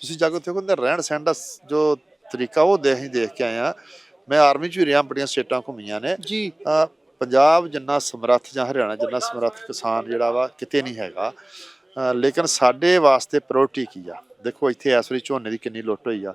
ਤੁਸੀਂ ਜਾ ਕੇ ਉੱਥੇ ਉਹਦੇ ਰਹਿਣ ਸਹਿਣ ਦਾ ਜੋ ਤਰੀਕਾ ਉਹ ਦੇਖ ਹੀ ਦੇਖ ਕੇ ਆਏ ਆ। ਮੈਂ ਆਰਮੀ 'ਚ ਵੀ ਰਿਹਾ ਬੜੀਆਂ ਸਟੇਟਾਂ ਘੁੰਮੀਆਂ ਨੇ। ਜੀ। ਪੰਜਾਬ ਜਿੰਨਾ ਸਮਰੱਥ ਜਾਂ ਹਰਿਆਣਾ ਜਿੰਨਾ ਸਮਰੱਥ ਕਿਸਾਨ ਜਿਹੜਾ ਵਾ ਕਿਤੇ ਨਹੀਂ ਹੈਗਾ। ਲੇਕਿਨ ਸਾਡੇ ਵਾਸਤੇ ਪ੍ਰਾਇੋਰਟੀ ਕੀ ਆ? ਦੇਖੋ ਇੱਥੇ ਇਸ ਵਾਰੀ ਝੋਨੇ ਦੀ ਕਿੰਨੀ ਲੁੱਟ ਹੋਈ ਆ।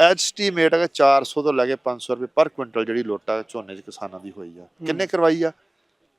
ਐਸਟੀਮੇਟ ਹੈ 400 ਤੋਂ ਲੈ ਕੇ 500 ਰੁਪਏ ਪਰ ਕੁਇੰਟਲ ਜਿਹੜੀ ਲੁੱਟ ਆ ਝੋਨੇ 'ਚ ਕਿਸਾਨਾਂ ਦੀ ਹੋਈ ਆ। ਕਿੰਨੇ ਕਰਵਾਈ ਆ?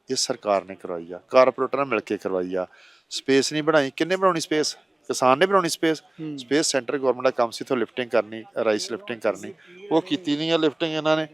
ਇਹ ਸਰਕਾਰ ਨੇ ਕਰਵਾਈ ਆ। ਕਾਰਪੋਰੇਟਰ ਨਾਲ ਮਿਲ ਕੇ ਕਰਵਾਈ ਆ। ਸਪੇਸ ਨਹੀਂ ਬਣਾਈ। ਕਿੰਨੇ ਬਣਾਉਣੀ ਸਪੇਸ? ਕਿਸਾਨ ਨੇ ਬਣਾਉਣੀ ਸਪੇਸ। ਸਪੇਸ ਸੈਂਟਰ ਗਵਰਨਮੈਂਟ ਦਾ ਕੰਮ ਸੀ ਤੋਂ ਲਿਫਟਿੰਗ ਕਰਨੀ ਰਾਈਸ ਲਿਫਟਿੰਗ ਕਰਨੀ। ਉਹ ਕੀਤੀ ਨਹੀਂ ਆ ਲਿਫਟਿੰਗ ਇਹਨਾਂ ਨੇ।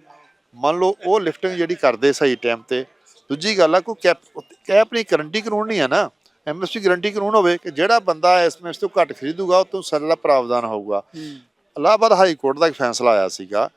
ਮੰਨ ਲਓ ਉਹ ਲਿਫਟਿੰਗ ਜਿਹੜੀ ਕਰਦੇ ਸਹੀ ਟਾਈਮ ਤੇ। ਦੂਜੀ ਗੱਲ ਆ ਕੋਈ ਕੈਪ ਕੈਪ ਨਹੀਂ ਗਰੰਟੀ ਕਾਨੂੰਨ ਨਹੀਂ ਆ ਨਾ। ਐਮਐਸਪੀ ਗਰੰਟੀ ਕਾਨੂੰਨ ਹੋਵੇ ਕਿ ਜਿਹੜਾ ਬੰਦਾ ਵਿੱਚ ਤੋਂ ਘੱਟ ਖਰੀਦੂਗਾ ਉਹ ਤੋਂ ਦਾ ਪ੍ਰਾਵਧਾਨ ਹੋਊਗਾ। ਇਲਾਹਾਬਾਦ ਹਾਈ ਕੋਰਟ ਦਾ ਇੱਕ ਫੈਸਲਾ ਆਇਆ ਸੀਗਾ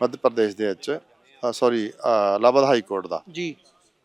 ਮੱਧ ਪ੍ਰਦੇਸ਼ ਦੇ ਵਿੱਚ। ਸੌਰੀ ਇਲਾਹਾਬਾਦ ਹਾਈ ਕੋਰਟ ਦਾ। ਜੀ।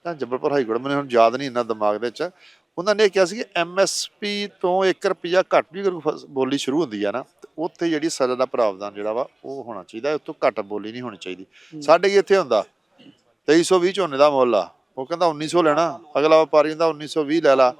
ਤਾਂ ਜਬਲਪੁਰ ਹਾਈ ਕੋਰਟ ਮੈਨੂੰ ਹੁਣ ਯਾਦ ਨਹੀਂ ਇੰਨਾ ਦਿਮਾਗ ਦੇ ਵਿੱਚ। ਉਹਨਾਂ ਨੇ ਕਿਹਾ ਸੀ ਕਿ ਐਮਐਸਪੀ ਤੋਂ 1 ਰੁਪਿਆ ਘੱਟ ਵੀ ਬੋਲੀ ਸ਼ੁਰੂ ਹੁੰਦੀ ਆ ਨਾ ਉੱਥੇ ਜਿਹੜੀ ਸਜ਼ਾ ਦਾ ਪ੍ਰਾਵਧਾਨ ਜਿਹੜਾ ਵਾ ਉਹ ਹੋਣਾ ਚਾਹੀਦਾ ਉਸ ਤੋਂ ਘੱਟ ਬੋਲੀ ਨਹੀਂ ਹੋਣੀ ਚਾਹੀਦੀ। ਸਾਡੇ ਕੀ ਇੱਥੇ ਹੁੰਦਾ? 2320 ਝੋਨੇ ਦਾ ਮੁੱਲ ਆ। ਉਹ ਕਹਿੰਦਾ 1900 ਲੈਣਾ ਅਗਲਾ ਵਪਾਰੀ ਕਹਿੰਦਾ 1920 ਲੈ ਲਾ।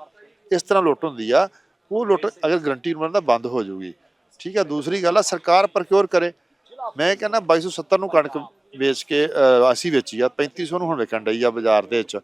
ਇਸ ਤਰ੍ਹਾਂ ਲੁੱਟ ਹੁੰਦੀ ਆ ਉਹ ਲੁੱਟ ਅਗਰ ਗਰੰਟੀ ਨੂੰ ਦਾ ਬੰਦ ਹੋ ਜਾਊਗੀ। ਠੀਕ ਆ ਦੂਸਰੀ ਗੱਲ ਆ ਸਰਕਾਰ ਪ੍ਰਕਿਉਰ ਕਰੇ। ਮੈਂ ਕਹਿੰਦਾ 2270 ਨੂੰ ਕਣਕ ਵੇਚ ਕੇ ਅਸੀਂ ਵੇਚੀ ਆ 3500 ਨੂੰ ਹੁਣ ਵਿਕਣ ਡਈ ਆ ਬਾਜ਼ਾਰ ਦੇ ਵਿੱਚ।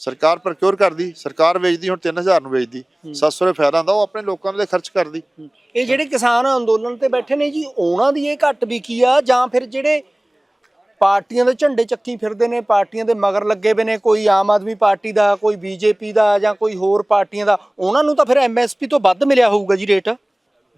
ਸਰਕਾਰ ਪ੍ਰਕਿਉਰ ਕਰਦੀ ਸਰਕਾਰ ਵੇਚਦੀ ਹੁਣ 3000 ਨੂੰ ਵੇਚਦੀ। 700 ਰੁਪਏ ਫਾਇਦਾ ਹੁੰਦਾ ਉਹ ਆਪਣੇ ਲੋਕਾਂ ਦੇ ਖਰਚ ਕਰਦੀ। ਇਹ ਜਿਹੜੇ ਕਿਸਾਨ ਅੰਦੋਲਨ ਤੇ ਬੈਠੇ ਨੇ ਜੀ ਉਹਨਾਂ ਦੀ ਇਹ ਘੱਟ ਵਿਕੀ ਆ ਜਾਂ ਫਿਰ ਜਿਹੜੇ ਪਾਰਟੀਆਂ ਦੇ ਝੰਡੇ ਚੱਕੀ ਫਿਰਦੇ ਨੇ ਪਾਰਟੀਆਂ ਦੇ ਮਗਰ ਲੱਗੇ ਵੇ ਨੇ ਕੋਈ ਆਮ ਆਦਮੀ ਪਾਰਟੀ ਦਾ ਕੋਈ ਬੀਜੇਪੀ ਦਾ ਜਾਂ ਕੋਈ ਹੋਰ ਪਾਰਟੀਆਂ ਦਾ ਉਹਨਾਂ ਨੂੰ ਤਾਂ ਫਿਰ ਐਮਐਸਪੀ ਤੋਂ ਵੱਧ ਮਿਲਿਆ ਹੋਊਗਾ ਜੀ ਰੇਟ?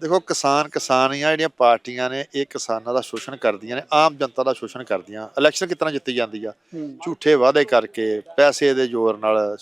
ਦੇਖੋ ਕਿਸਾਨ ਕਿਸਾਨ ਹੀ ਆ ਜਿਹੜੀਆਂ ਪਾਰਟੀਆਂ ਨੇ ਇਹ ਕਿਸਾਨਾਂ ਦਾ ਸ਼ੋਸ਼ਣ ਕਰਦੀਆਂ ਨੇ ਆਮ ਜਨਤਾ ਦਾ ਸ਼ੋਸ਼ਣ ਕਰਦੀਆਂ। ਇਲੈਕਸ਼ਨ ਕਿਤਨਾ ਜਿੱਤੀ ਜਾਂਦੀ ਆ? ਝੂਠੇ ਵਾਅਦੇ ਕਰਕੇ ਪੈਸੇ ਦੇ ਜ਼ੋਰ ਨਾਲ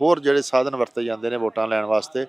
ਹੋਰ ਜਿਹੜੇ ਸਾਧਨ ਵਰਤੇ ਜਾਂਦੇ ਨੇ ਵੋਟਾਂ ਲੈਣ ਵਾਸਤੇ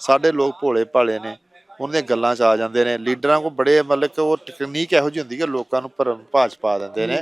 ਸਾਡੇ ਲੋਕ ਭੋਲੇ ਭਾਲੇ ਨੇ। ਉਹਨਾਂ ਦੀਆਂ ਗੱਲਾਂ 'ਚ ਆ ਜਾਂਦੇ ਨੇ। ਲੀਡਰਾਂ ਕੋ ਬੜੇ ਮਤਲਬ ਕਿ ਉਹ ਟੈਕਨੀਕ ਇਹੋ ਜਿਹੀ ਹੁੰਦੀ ਕਿ ਲੋਕਾਂ ਨੂੰ ਭਰਮ ਭਾਜ ਪਾ ਦਿੰਦੇ ਨੇ।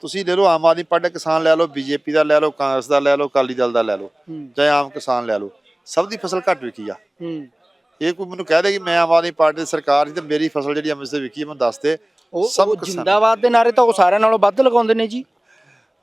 ਤੁਸੀਂ ਲੈ ਲਓ ਆਮ ਆਦਮੀ ਪਾਰਟੀ ਕਿਸਾਨ ਲੈ ਲਓ ਬੀਜੇਪੀ ਦਾ ਲੈ ਲਓ ਕਾਂਗਰਸ ਦਾ ਲੈ ਲਓ ਅਕਾਲੀ ਦਲ ਦਾ ਲੈ ਲਓ ਚਾਹੇ ਆਮ ਕਿਸਾਨ ਲੈ ਲਓ। ਸਭ ਦੀ ਫਸਲ ਘੱਟ ਵਿਕੀ ਆ। ਇਹ ਕੋਈ ਮੈਨੂੰ ਕਹਿ ਦੇ ਕਿ ਮੈਂ ਆਮ ਆਦਮੀ ਪਾਰਟੀ ਦੀ ਸਰਕਾਰ ਸੀ ਤੇ ਮੇਰੀ ਫਸਲ ਜਿਹੜੀ ਅੰਮ੍ਰਿਤਸਰ ਵਿਕੀ ਹੈ, ਮੈਨੂੰ ਦੱਸ ਦੇ। ਉਹ ਸਭ ਜਿੰਦਾਬਾਦ ਦੇ ਨਾਰੇ ਤਾਂ ਉਹ ਸਾਰਿਆਂ ਨਾਲੋਂ ਵੱਧ ਲਗਾਉਂਦੇ ਨੇ ਜੀ।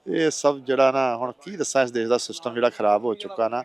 ਇਹ ਸਭ ਜਿਹੜਾ ਨਾ ਹੁਣ ਕੀ ਦੱਸਾਂ ਇਸ ਦੇਸ਼ ਦਾ ਸਿਸਟਮ ਜਿਹੜਾ ਖਰਾਬ ਹੋ ਚੁੱਕਾ ਨਾ।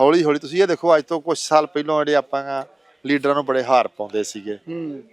ਹੌਲੀ ਹੌਲੀ ਤੁਸੀਂ ਇਹ ਦੇਖੋ ਅੱਜ ਤੋਂ ਕੁਝ ਸਾਲ ਪਹਿਲਾਂ ਜਿਹੜੇ ਆਪਾਂ ਲੀਡਰਾਂ ਨੂੰ ਬੜੇ ਹਾਰ ਪਾਉਂਦੇ ਸੀਗੇ।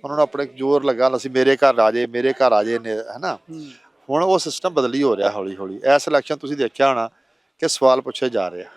ਉਹਨਾਂ ਨੂੰ ਆਪਣੇ ਜ਼ੋਰ ਲੱਗਾ ਅਸੀਂ ਮੇਰੇ ਘਰ ਆ ਜੇ ਮੇਰੇ ਘਰ ਆ ਜੇ ਨੇ ਹਨਾ? ਹੁਣ ਉਹ ਸਿਸਟਮ ਬਦਲੀ ਹੋ ਰਿਹਾ ਹੌਲੀ ਹੌਲੀ ਇਸ ਇਲੈਕਸ਼ਨ ਤੁਸੀਂ ਦੇਖਿਆ ਹੋਣਾ ਕਿ ਸਵਾਲ ਪੁੱਛੇ ਜਾ ਰਹੇ ਆ।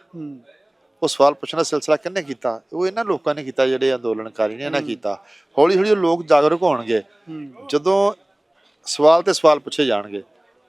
ਉਹ ਸਵਾਲ ਪੁੱਛਣ ਦਾ ਸਿਲਸਿਲਾ ਕਿੰਨੇ ਕੀਤਾ? ਉਹ ਇਹਨਾਂ ਲੋਕਾਂ ਨੇ ਕੀਤਾ ਜਿਹੜੇ ਅੰਦੋਲਨਕਾਰੀ ਨੇ ਇਹਨਾਂ ਕੀਤਾ। ਹੌਲੀ ਹੌਲੀ ਲੋਕ ਜਾਗਰੂਕ ਹੋਣਗੇ। ਜਦੋਂ ਸਵਾਲ ਤੇ ਸਵਾਲ ਪੁੱਛੇ ਜਾਣਗੇ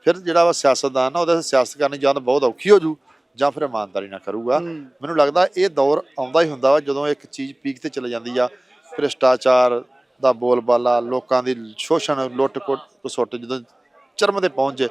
ਫਿਰ ਜਿਹੜਾ ਵਾ ਸਿਆਸਤਦਾਨ ਨਾ ਉਹਦੇ ਸਿਆਸਤ ਕਰਨੀ ਜਾਂ ਬਹੁਤ ਔਖੀ ਹੋ ਜੂ। ਜਾਂ ਫਿਰ ਇਮਾਨਦਾਰੀ ਨਾਲ ਕਰੂਗਾ। ਹੂੰ। ਮੈਨੂੰ ਲੱਗਦਾ ਇਹ ਦੌਰ ਆਉਂਦਾ ਹੀ ਹੁੰਦਾ ਵਾ ਜਦੋਂ ਇੱਕ ਚੀਜ਼ ਪੀਕ ਤੇ ਚਲੇ ਜਾਂਦੀ ਆ। ਭ੍ਰਿਸ਼ਟਾਚਾਰ ਦਾ ਬੋਲਬਾਲਾ ਲੋਕਾਂ ਦੀ ਸ਼ੋਸ਼ਣ ਲੁੱਟ ਕੁਸੁੱਟ ਜਦੋਂ ਚਰਮ ਤੇ ਪਹੁੰਚੇ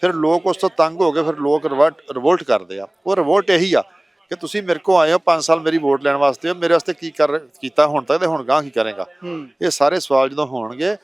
ਫਿਰ ਲੋਕ ਉਸ ਤੋਂ ਤੰਗ ਹੋ ਗਏ ਫਿਰ ਲੋਕ ਰਿਵੋਲਟ ਕਰਦੇ ਆ। ਉਹ ਰਿਵੋਲਟ ਇਹੀ ਆ ਕਿ ਤੁਸੀਂ ਮੇਰੇ ਕੋ ਆਏ ਹੋ 5 ਸਾਲ ਮੇਰੀ ਵੋਟ ਲੈਣ ਵਾਸਤੇ ਮੇਰੇ ਵਾਸਤੇ ਕੀ ਕਰ ਕੀਤਾ ਹੁਣ ਤੱਕ ਤੇ ਹੁਣ ਗਾਂ ਕੀ ਕਰੇਗਾ? ਹੂੰ। ਇਹ ਸਾਰੇ ਸਵਾਲ ਜਦੋਂ ਹੋਣਗੇ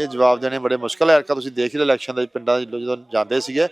ਇਹ ਜਵਾਬ ਦੇਣੇ ਬੜੇ ਮੁਸ਼ਕਲ ਹੈ ਕਿ ਤੁਸੀਂ ਦੇਖ ਹੀ ਲਿਆ ਇਲੈਕਸ਼ਨ ਦੇ ਪਿੰਡਾਂ 'ਚ ਜਦੋਂ ਜਾਂਦੇ ਸੀਗੇ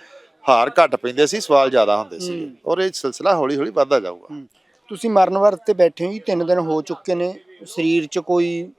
ਹਾਰ ਘੱਟ ਪੈਂਦੇ ਸੀ ਸਵਾਲ ਜ਼ਿਆਦਾ ਹੁੰਦੇ ਸੀਗੇ। ਔਰ ਇਹ ਸਿਲਸਿਲਾ ਹੌਲੀ ਹੌਲੀ ਵੱਧਦਾ ਜਾਊਗਾ। ਤੁਸੀਂ ਮਰਨ ਵਰਤ ਤੇ ਬੈਠੇ ਹੋ ਜੀ ਤਿੰਨ ਦਿਨ ਹੋ ਚੁੱਕੇ ਨੇ। ਸਰੀਰ 'ਚ ਕੋਈ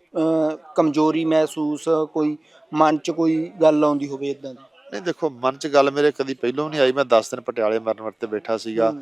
ਕਮਜ਼ੋਰੀ ਮਹਿਸੂਸ ਕੋਈ ਮਨ 'ਚ ਕੋਈ ਗੱਲ ਆਉਂਦੀ ਹੋਵੇ ਇਦਾਂ ਦੀ? ਨਹੀਂ ਦੇਖੋ ਮਨ 'ਚ ਗੱਲ ਮੇਰੇ ਕਦੀ ਪਹਿਲੋਂ ਨਹੀਂ ਆਈ। ਮੈਂ 10 ਦਿਨ ਪਟਿਆਲੇ ਮਰਨ ਵਰਤ ਤੇ ਬੈਠਾ ਸੀਗਾ।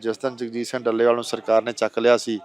ਜਿਸ ਦਿਨ ਜਗਜੀਤ ਸਿੰਘ ਡੱਲੇਵਾਲ ਨੂੰ ਸਰਕਾਰ ਨੇ ਚੱਕ ਲਿਆ ਸੀ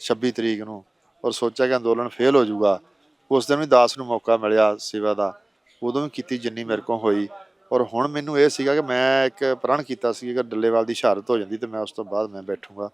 26 ਤਰੀਕ ਨੂੰ ਔਰ ਸੋਚਿਆ ਕਿ ਅੰਦੋਲਨ ਫੇਲ ਹੋ ਜਾਊਗਾ। ਉਸ ਦਿਨ ਵੀ ਦਾਸ ਨੂੰ ਮੌਕਾ ਮਿਲਿਆ ਸੇਵਾ ਦਾ। ਉਦੋਂ ਵੀ ਕੀਤੀ ਜਿੰਨੀ ਮੇਰੇ ਕੋਲ ਹੋਈ। ਔਰ ਹੁਣ ਮੈਨੂੰ ਇਹ ਸੀਗਾ ਕਿ ਮੈਂ ਇੱਕ ਪ੍ਰਣ ਕੀਤਾ ਸੀ ਕਿ ਡੱਲੇਵਾਲ ਦੀ ਸ਼ਹਾਦਤ ਹੋ ਜਾਂਦੀ ਤੇ ਮੈਂ ਉਸ ਤੋਂ ਬਾਅਦ ਮੈਂ ਬੈਠੂੰਗਾ।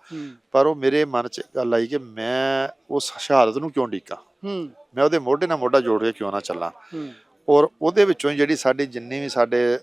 ਪਰ ਉਹ ਮੇਰੇ ਮਨ 'ਚ ਗੱਲ ਆਈ ਕਿ ਮੈਂ ਉਸ ਸ਼ਹਾਦਤ ਨੂੰ ਕਿਉਂ ਹੂੰ। ਮੈਂ ਉਹਦੇ ਮੋਢੇ ਨਾਲ ਮੋਢਾ ਜੋੜ ਕੇ ਕਿਉਂ ਨਾ ਚੱਲਾਂ? ਔਰ ਉਹਦੇ ਵਿੱਚੋਂ ਜਿਹੜੀ ਸਾਡੀ ਜਿੰਨੀ ਵੀ ਸਾਡੇ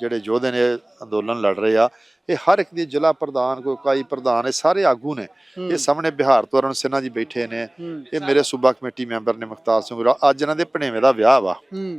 ਜਿਹੜੇ ਯੋਧੇ ਨੇ ਅੰਦੋਲਨ ਲੜ ਰਹੇ ਆ ਇਹ ਹਰ ਇੱਕ ਦੀ ਜ਼ਿਲ੍ਹਾ ਪ੍ਰਧਾਨ ਕੋਈ ਇਕਾਈ ਪ੍ਰਧਾਨ ਇਹ ਸਾਰੇ ਆਗੂ ਨੇ। ਇਹ ਸਾਹਮਣੇ ਬਿਹਾਰ ਤੋਂ ਅਰੁਣ ਸਿਨਹਾ ਜੀ ਬੈਠੇ ਨੇ। ਇਹ ਮੇਰੇ ਸੂਬਾ ਕਮੇਟੀ ਮੈਂਬਰ ਨੇ ਮੁਖਤਾਰ ਸਿੰਘ ਅੱਜ ਇਹਨਾਂ ਦੇ ਭਣੇਵੇਂ ਦਾ ਵਿਆਹ ਵਾ।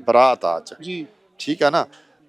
ਬਰਾਤ ਆ ਅੱਜ। ਜੀ। ਠੀਕ ਹੈ ਨਾ?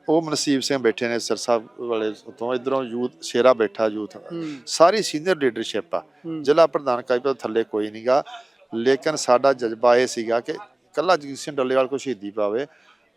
ਉਹ ਮਨਸੀਬ ਸਿੰਘ ਬੈਠੇ ਨੇ ਸਿਰਸਾ ਵਾਲੇ ਉਤੋਂ ਇਧਰੋਂ ਯੂਥ ਸ਼ੇਰਾ ਬੈਠਾ ਯੂਥ। ਸਾਰੀ ਸੀਨੀਅਰ ਲੀਡਰਸ਼ਿਪ ਆ। ਜ਼ਿਲ੍ਹਾ ਪ੍ਰਧਾਨ ਤੋਂ ਥੱਲੇ ਕੋਈ ਨਹੀਂਗਾ ਲੇਕਿਨ ਸਾਡਾ ਜਜ਼ਬਾ ਇਹ ਸੀਗਾ ਕਿ ਕੱਲਾ ਜਗਜੀਤ ਸਿੰਘ ਡੱਲੇਵਾਲ ਕੋ ਸ਼ਹੀਦੀ ਪਾਵੇ।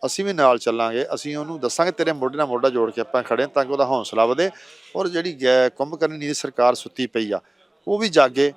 ਅਸੀਂ ਵੀ ਨਾਲ ਚੱਲਾਂਗੇ ਅਸੀਂ ਉਹਨੂੰ ਦੱਸਾਂਗੇ ਤੇਰੇ ਮੋਢੇ ਨਾਲ ਮੋਢਾ ਜੋੜ ਕੇ ਆਪਾਂ ਖੜੇ ਹਾਂ ਤਾਂ ਕਿ ਉਹਦਾ ਹੌਸਲਾ ਵਧੇ। ਔਰ ਜਿਹੜੀ ਗੈ- ਕੁੰਭਕਰਨੀ ਨੀਤੀ ਸਰਕਾਰ ਸੁੱਤੀ ਪਈ ਆ ਉਹ ਵੀ ਜਾਗੇ।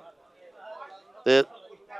ਤੇ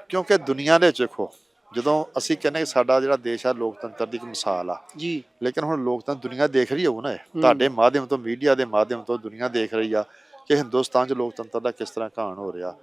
ਕਿਉਂਕਿ ਦੁਨੀਆ ਦੇ ਵਿੱਚ ਦੇਖੋ ਜਦੋਂ ਅਸੀਂ ਕਹਿੰਦੇ ਕਿ ਸਾਡਾ ਜਿਹੜਾ ਦੇਸ਼ ਆ ਲੋਕਤੰਤਰ ਦੀ ਇੱਕ ਮਿਸਾਲ ਆ। ਜੀ। ਲੇਕਿਨ ਹੁਣ ਲੋਕਤੰਤਰ ਦੁਨੀਆ ਦੇਖ ਰਹੀ ਹੋਊ ਨਾ ਇਹ। ਤੁਹਾਡੇ ਮਾਧਿਅਮ ਤੋਂ ਮੀਡੀਆ ਦੇ ਮਾਧਿਅਮ ਤੋਂ ਦੁਨੀਆ ਦੇਖ ਰਹੀ ਆ ਕਿ ਹਿੰਦੁਸਤਾਨ 'ਚ ਲੋਕਤੰਤਰ ਦਾ ਕਿਸ ਤਰ੍ਹਾਂ ਘਾਣ ਹੋ ਰਿਹਾ।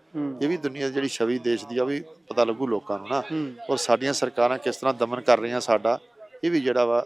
ਇਹ ਵੀ ਦੁਨੀਆ ਦੀ ਜਿਹੜੀ ਛਵੀ ਦੇਸ਼ ਦੀ ਆ ਵੀ ਪਤਾ ਲੱਗੂ ਲੋਕਾਂ ਨੂੰ ਨਾ। ਔਰ ਸਾਡੀਆਂ ਸਰਕਾਰਾਂ ਕਿਸ ਤਰ੍ਹਾਂ ਦਮਨ ਕਰ ਰਹੀਆਂ ਸਾਡਾ ਇਹ ਵੀ ਜਿਹੜਾ ਵਾ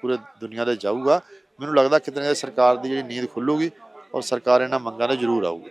ਪੂਰੇ ਦੁਨੀਆ ਦੇ ਜਾਊਗਾ। ਮੈਨੂੰ ਲੱਗਦਾ ਕਿਤੇ ਨਾ ਸਰਕਾਰ ਦੀ ਜਿਹੜੀ ਨੀਂਦ ਖੁੱਲੂਗੀ ਔਰ ਸਰਕਾਰ ਇਹਨਾਂ ਮੰਗਾਂ 'ਤੇ ਜ਼ਰੂਰ ਆਊਗੀ।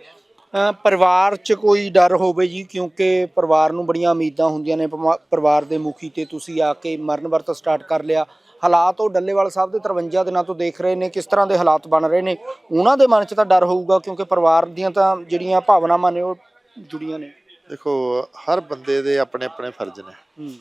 ਪਰਿਵਾਰ 'ਚ ਕੋਈ ਡਰ ਹੋਵੇ ਜੀ? ਕਿਉਂਕਿ ਪਰਿਵਾਰ ਨੂੰ ਬੜੀਆਂ ਉਮੀਦਾਂ ਹੁੰਦੀਆਂ ਨੇ ਪਮਾ- ਪਰਿਵਾਰ ਦੇ ਮੁਖੀ ਤੇ ਤੁਸੀਂ ਆ ਕੇ ਮਰਨ ਵਰਤ ਸਟਾਰਟ ਕਰ ਲਿਆ। ਹਾਲਾਤ ਉਹ ਡੱਲੇਵਾਲ ਸਾਹਿਬ ਦੇ 53 ਦਿਨਾਂ ਤੋਂ ਦੇਖ ਰਹੇ ਨੇ ਕਿਸ ਤਰ੍ਹਾਂ ਦੇ ਹਾਲਾਤ ਬਣ ਰਹੇ ਨੇ? ਉਹਨਾਂ ਦੇ ਮਨ 'ਚ ਤਾਂ ਡਰ ਹੋਊਗਾ ਕਿਉਂਕਿ ਪਰਿਵਾਰ ਦੀਆਂ ਤਾਂ ਜਿਹੜੀਆਂ ਭਾਵਨਾਵਾਂ ਨੇ ਉਹ ਜੁੜੀਆਂ ਨੇ। ਦੇਖੋ ਹਰ ਬੰਦੇ ਦੇ ਆਪਣੇ ਆਪਣੇ ਫਰਜ਼ ਨੇ। ਹੂੰ।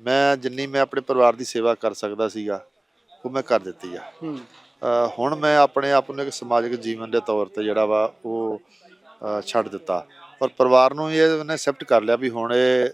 ਮੈਂ ਜਿੰਨੀ ਮੈਂ ਆਪਣੇ ਪਰਿਵਾਰ ਦੀ ਸੇਵਾ ਕਰ ਸਕਦਾ ਸੀਗਾ ਉਹ ਮੈਂ ਕਰ ਦਿੱਤੀ ਆ। ਹੂੰ। ਹੁਣ ਮੈਂ ਆਪਣੇ ਆਪ ਨੂੰ ਇੱਕ ਸਮਾਜਿਕ ਜੀਵਨ ਦੇ ਤੌਰ ਤੇ ਜਿਹੜਾ ਵਾ ਉਹ ਛੱਡ ਦਿੱਤਾ। ਔਰ ਪਰਿਵਾਰ ਨੂੰ ਇਹ ਉਹਨੇ ਐਕਸੈਪਟ ਕਰ ਲਿਆ ਵੀ ਹੁਣ ਇਹ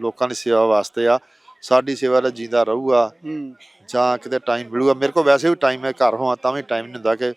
ਲੋਕਾਂ ਦੀ ਸੇਵਾ ਵਾਸਤੇ ਆ। ਸਾਡੀ ਸੇਵਾ ਦਾ ਜਿੰਦਾ ਰਹੂਗਾ। ਹੂੰ। ਜਾਂ ਕਿਤੇ ਟਾਈਮ ਮਿਲੂਗਾ। ਮੇਰੇ ਕੋਲ ਵੈਸੇ ਵੀ ਟਾਈਮ ਹੈ ਘਰ ਹੋਵਾਂ ਤਾਂ ਵੀ ਟਾਈਮ ਨਹੀਂ ਹੁੰਦਾ ਕਿ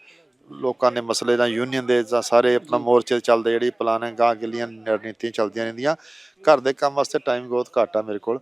ਲੋਕਾਂ ਦੇ ਮਸਲੇ ਦਾ ਯੂਨੀਅਨ ਦੇ ਜਾਂ ਸਾਰੇ ਆਪਣਾ ਮੋਰਚੇ ਚੱਲਦੇ ਜਿਹੜੀ ਪਲਾਨਿੰਗ ਗਾਂ ਗਿਲੀਆਂ ਰਣਨੀਤੀਆਂ ਚੱਲਦੀਆਂ ਰਹਿੰਦੀਆਂ। ਘਰ ਦੇ ਕੰਮ ਵਾਸਤੇ ਟਾਈਮ ਬਹੁਤ ਘੱਟ ਆ ਮੇਰੇ ਕੋਲ।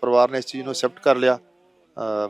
ਪਰਿਵਾਰ ਨੇ ਇਸ ਚੀਜ਼ ਨੂੰ ਐਕਸੈਪਟ ਕਰ ਲਿਆ।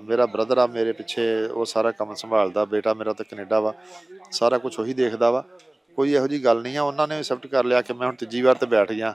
ਮੇਰਾ ਬ੍ਰਦਰ ਆ ਮੇਰੇ ਪਿੱਛੇ ਉਹ ਸਾਰਾ ਕੰਮ ਸੰਭਾਲਦਾ। ਬੇਟਾ ਮੇਰਾ ਤਾਂ ਕੈਨੇਡਾ ਵਾ। ਸਾਰਾ ਕੁਝ ਉਹੀ ਦੇਖਦਾ ਵਾ। ਕੋਈ ਇਹੋ ਜੀ ਗੱਲ ਨਹੀਂ ਆ। ਉਹਨਾਂ ਨੇ ਐਕਸੈਪਟ ਕਰ ਲਿਆ ਕਿ ਮੈਂ ਹੁਣ ਤੀਜੀ ਵਾਰ ਤੇ ਬੈਠ ਗਿਆ।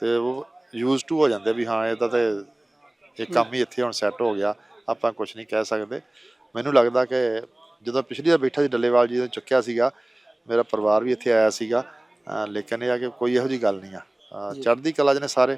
ਤੇ ਉਹ ਯੂਜ਼ ਟੂ ਹੋ ਜਾਂਦੇ ਵੀ ਹਾਂ ਇਹ ਤਾਂ ਤੇ ਇਹ ਕੰਮ ਹੀ ਇੱਥੇ ਹੁਣ ਸੈੱਟ ਹੋ ਗਿਆ। ਆਪਾਂ ਕੁਝ ਨਹੀਂ ਕਹਿ ਸਕਦੇ। ਮੈਨੂੰ ਲੱਗਦਾ ਕਿ ਜਦੋਂ ਪਿਛਲੀ ਵਾਰ ਬੈਠਾ ਸੀ ਡੱਲੇਵਾਲ ਜੀ ਨੇ ਚੁੱਕਿਆ ਸੀਗਾ। ਮੇਰਾ ਪਰਿਵਾਰ ਵੀ ਇੱਥੇ ਆਇਆ ਸੀਗਾ। ਲੇਕਿਨ ਇਹ ਆ ਕਿ ਕੋਈ ਇਹੋ ਜੀ ਗੱਲ ਨਹੀਂ ਆ। ਚੜ੍ਹਦੀ ਕਲਾ 'ਚ ਨੇ ਸਾਰੇ।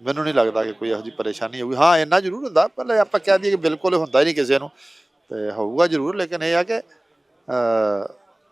ਮੈਨੂੰ ਨਹੀਂ ਲੱਗਦਾ ਕਿ ਕੋਈ ਇਹੋ ਜੀ ਪਰੇਸ਼ਾਨੀ ਹੋਊਗੀ। ਹਾਂ ਇੰਨਾ ਜ਼ਰੂਰ ਹੁੰਦਾ ਪਹਿਲੇ ਆਪਾਂ ਕਹਿ ਦਈਏ ਕਿ ਬਿਲਕੁਲ ਹੁੰਦਾ ਹੀ ਨਹੀਂ ਕਿਸੇ ਨੂੰ। ਤੇ ਹੋਊਗਾ ਜ਼ਰੂਰ ਲੇਕਿਨ ਇਹ ਆ ਕਿ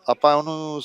ਆਪਾਂ ਉਹਨੂੰ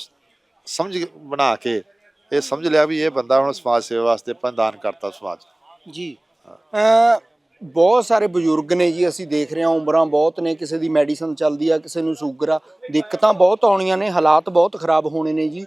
ਸਮਝ ਬਣਾ ਕੇ ਇਹ ਸਮਝ ਲਿਆ ਵੀ ਇਹ ਬੰਦਾ ਹੁਣ ਸਮਾਜ ਸੇਵਾ ਵਾਸਤੇ ਆਪਾਂ ਦਾਨ ਕਰਤਾ ਸਮਾਜ। ਜੀ। ਬਹੁਤ ਸਾਰੇ ਬਜ਼ੁਰਗ ਨੇ ਜੀ ਅਸੀਂ ਦੇਖ ਰਹੇ ਹਾਂ ਉਮਰਾਂ ਬਹੁਤ ਨੇ ਕਿਸੇ ਦੀ ਮੈਡੀਸਨ ਚੱਲਦੀ ਆ ਕਿਸੇ ਨੂੰ ਸ਼ੂਗਰ ਆ। ਦਿੱਕਤਾਂ ਬਹੁਤ ਆਉਣੀਆਂ ਨੇ ਹਾਲਾਤ ਬਹੁਤ ਖਰਾਬ ਹੋਣੇ ਨੇ ਜੀ।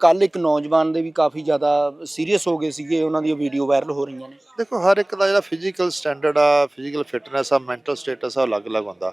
ਕੱਲ ਇੱਕ ਨੌਜਵਾਨ ਦੇ ਵੀ ਕਾਫੀ ਜ਼ਿਆਦਾ ਸੀਰੀਅਸ ਹੋ ਗਏ ਸੀਗੇ ਉਹਨਾਂ ਦੀਆਂ ਵੀਡੀਓ ਵਾਇਰਲ ਹੋ ਰਹੀਆਂ ਨੇ। ਦੇਖੋ ਹਰ ਇੱਕ ਦਾ ਜਿਹੜਾ ਫਿਜ਼ੀਕਲ ਸਟੈਂਡਰਡ ਆ ਫਿਜ਼ੀਕਲ ਫਿਟਨੈਸ ਆ ਮੈਂਟਲ ਸਟੇਟਸ ਆ ਅਲੱਗ-ਅਲੱਗ ਹੁੰਦਾ।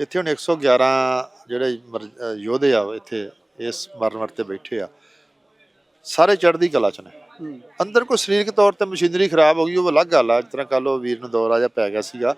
ਇੱਥੇ ਹੁਣ 111 ਜਿਹੜੇ ਯੋਧੇ ਆ ਇੱਥੇ ਇਸ ਮਰਨ ਵਰਤੇ ਬੈਠੇ ਆ। ਸਾਰੇ ਚੜ੍ਹਦੀ ਕਲਾ ਚ ਨੇ। ਅੰਦਰ ਕੋਈ ਸਰੀਰਕ ਤੌਰ ਤੇ ਮਸ਼ੀਨਰੀ ਖਰਾਬ ਹੋ ਗਈ ਉਹ ਅਲੱਗ ਗੱਲ ਆ। ਜਿਸ ਤਰ੍ਹਾਂ ਕੱਲ ਉਹ ਵੀਰ ਨੂੰ ਦੌਰਾ ਜਿਹਾ ਪੈ ਗਿਆ ਸੀਗਾ।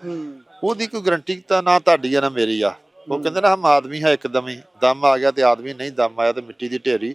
ਉਹਦੀ ਕੋਈ ਗਰੰਟੀ ਤਾਂ ਨਾ ਤੁਹਾਡੀ ਆ ਨਾ ਮੇਰੀ ਆ। ਉਹ ਕਹਿੰਦੇ ਨਾ ਹਮ ਆਦਮੀ ਹੈ ਇੱਕਦਮ ਹੀ। ਦਮ ਆ ਗਿਆ ਤੇ ਆਦਮੀ ਨਹੀਂ ਦਮ ਆਇਆ ਤੇ ਮਿੱਟੀ ਦੀ ਢੇਰੀ।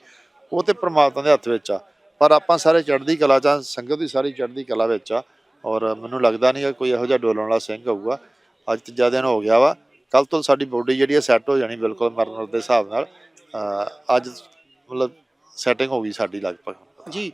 ਉਹ ਤੇ ਪ੍ਰਮਾਤਮਾ ਦੇ ਹੱਥ ਵਿੱਚ ਆ। ਪਰ ਆਪਾਂ ਸਾਰੇ ਚੜ੍ਹਦੀ ਕਲਾ ਚ ਸੰਗਤ ਦੀ ਸਾਰੀ ਚੜ੍ਹਦੀ ਕਲਾ ਵਿੱਚ ਆ। ਔਰ ਮੈਨੂੰ ਲੱਗਦਾ ਨਹੀਂ ਕਿ ਕੋਈ ਇਹੋ ਜਿਹਾ ਡੋਲਣ ਵਾਲਾ ਸਿੰਘ ਹੋਊਗਾ ਅੱਜ ਤੀਜਾ ਦਿਨ ਹੋ ਗਿਆ ਵਾ। ਕੱਲ ਤੋਂ ਸਾਡੀ ਬੋਡੀ ਜਿਹੜੀ ਹੈ ਸੈੱਟ ਹੋ ਜਾਣੀ ਬਿਲਕੁਲ ਮਰਨ ਦੇ ਹਿਸਾਬ ਨਾਲ। ਅੱਜ ਮਤਲਬ ਸੈਟਿੰਗ ਹੋ ਗਈ ਸਾਡੀ ਲਗਭਗ। ਜੀ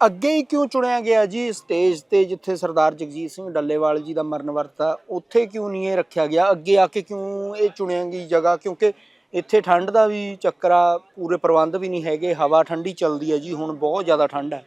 ਅੱਗੇ ਹੀ ਕਿਉਂ ਚੁਣਿਆ ਗਿਆ ਜੀ ਸਟੇਜ ਤੇ ਜਿੱਥੇ ਸਰਦਾਰ ਜਗਜੀਤ ਸਿੰਘ ਡੱਲੇਵਾਲ ਜੀ ਦਾ ਮਰਨ ਵਰਤਾ ਉੱਥੇ ਕਿਉਂ ਨਹੀਂ ਇਹ ਰੱਖਿਆ ਗਿਆ? ਅੱਗੇ ਆ ਕੇ ਕਿਉਂ ਇਹ ਚੁਣਿਆ ਗਈ ਜਗ੍ਹਾ? ਕਿਉਂਕਿ ਇੱਥੇ ਠੰਡ ਦਾ ਵੀ ਚੱਕਰ ਪੂਰੇ ਪ੍ਰਬੰਧ ਵੀ ਨਹੀਂ ਹੈਗੇ ਹਵਾ ਠੰਡੀ ਚੱਲਦੀ ਹੈ ਜੀ ਹੁਣ ਬਹੁਤ ਜ਼ਿਆਦਾ ਠੰਡ ਹੈ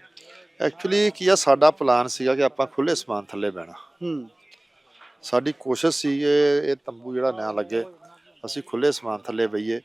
ਐਕਚੁਅਲੀ ਕੀ ਆ ਸਾਡਾ ਪਲਾਨ ਸੀਗਾ ਕਿ ਆਪਾਂ ਖੁੱਲੇ ਸਮਾਨ ਥੱਲੇ ਬਹਿਣਾ। ਹੂੰ। ਸਾਡੀ ਕੋਸ਼ਿਸ਼ ਸੀ ਇਹ ਇਹ ਤੰਬੂ ਜਿਹੜਾ ਨਾ ਲੱਗੇ ਅਸੀਂ ਖੁੱਲੇ ਸਮਾਨ ਥੱਲੇ ਬਈਏ।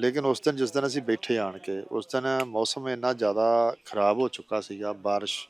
ਲੇਕਿਨ ਉਸ ਦਿਨ ਜਿਸ ਦਿਨ ਅਸੀਂ ਬੈਠੇ ਆਣ ਕੇ ਉਸ ਦਿਨ ਮੌਸਮ ਇੰਨਾ ਜ਼ਿਆਦਾ ਖਰਾਬ ਹੋ ਚੁੱਕਾ ਸੀਗਾ ਬਾਰਿਸ਼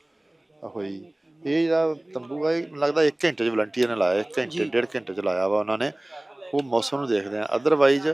ਹੋਈ। ਇਹ ਜਿਹੜਾ ਤੰਬੂ ਮੈਨੂੰ ਲੱਗਦਾ 1 ਘੰਟੇ ਚ ਵਲੰਟੀਅਰ ਨੇ ਲਾਇਆ 1 ਘੰਟੇ ਜੀ। ਡੇਢ ਘੰਟੇ ਚ ਲਾਇਆ ਵਾ ਉਹਨਾਂ ਨੇ। ਉਹ ਮੌਸਮ ਨੂੰ ਦੇਖਦੇ ਆ। ਅਦਰਵਾਈਜ਼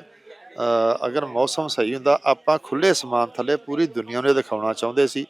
ਅਗਰ ਮੌਸਮ ਸਹੀ ਹੁੰਦਾ, ਆਪਾਂ ਖੁੱਲੇ ਸਮਾਨ ਥੱਲੇ ਪੂਰੀ ਦੁਨੀਆ ਨੂੰ ਇਹ ਦਿਖਾਉਣਾ ਚਾਹੁੰਦੇ ਸੀ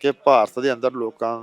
ਕਿ ਭਾਰਤ ਦੇ ਅੰਦਰ ਲੋਕਾਂ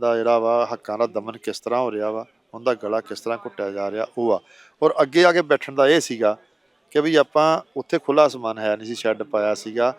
ਦਾ- ਜਿਹੜਾ ਵਾ, ਹੱਕਾਂ ਦਾ ਦਮਨ ਕਿਸ ਤਰ੍ਹਾਂ ਹੋ ਰਿਹਾ ਵਾ, ਉਹਦਾ ਗਲਾ ਕਿਸ ਤਰ੍ਹਾਂ ਘੁੱਟਿਆ ਜਾ ਰਿਹਾ, ਉਹ ਆ। ਔਰ ਅੱਗੇ ਆ ਕੇ ਬੈਠਣ ਦਾ ਇਹ ਸੀਗਾ ਕਿ ਵੀ ਆਪਾਂ ਉੱਥੇ ਖੁੱਲਾ ਸਮਾਨ ਹੈ ਨਹੀਂ ਸੀ, ਸ਼ੈੱਡ ਪਾਇਆ ਸੀਗਾ।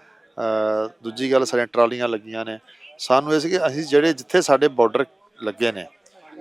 ਦੂਜੀ ਗੱਲ, ਸਾਡੀਆਂ ਟਰਾਲੀਆਂ ਲੱਗੀਆਂ ਨੇ। ਸਾਨੂੰ ਇਹ ਸੀ ਕਿ ਅਸੀਂ ਜਿਹੜੇ ਜਿੱਥੇ ਸਾਡੇ ਬਾਰਡਰ ਲੱਗੇ ਨੇ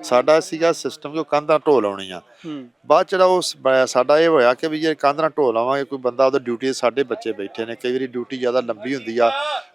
ਸਾਡਾ ਸੀਗਾ ਸਿਸਟਮ ਕਿ ਉਹ ਕੰਧਾਂ ਢੋ ਲਾਉਣੀਆਂ। ਹੂੰ। ਬਾਅਦ ਚ ਜਿਹੜਾ ਉਹ ਸ- ਬ- ਸਾਡਾ ਇਹ ਹੋਇਆ ਕਿ ਵੀ ਜੇ ਕੰਧ ਢੋ ਲਾਵਾਂਗੇ ਕੋਈ ਬੰਦਾ ਉਹਦਾ ਡਿਊਟੀ ਸਾਡੇ ਬੱਚੇ ਬੈਠੇ ਨੇ ਕਈ ਵਾਰੀ ਡਿਊਟੀ ਜ਼ਿਆਦਾ ਲੰਬੀ ਹੁੰਦੀ ਆ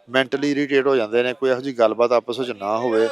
ਮੈਂਟਲੀ ਇਰੀਟੇਟ ਹੋ ਜਾਂਦੇ ਨੇ ਕੋਈ ਇਹੋ ਜਿਹੀ ਗੱਲਬਾਤ ਆਪਸ ਵਿੱਚ ਨਾ ਹੋਵੇ।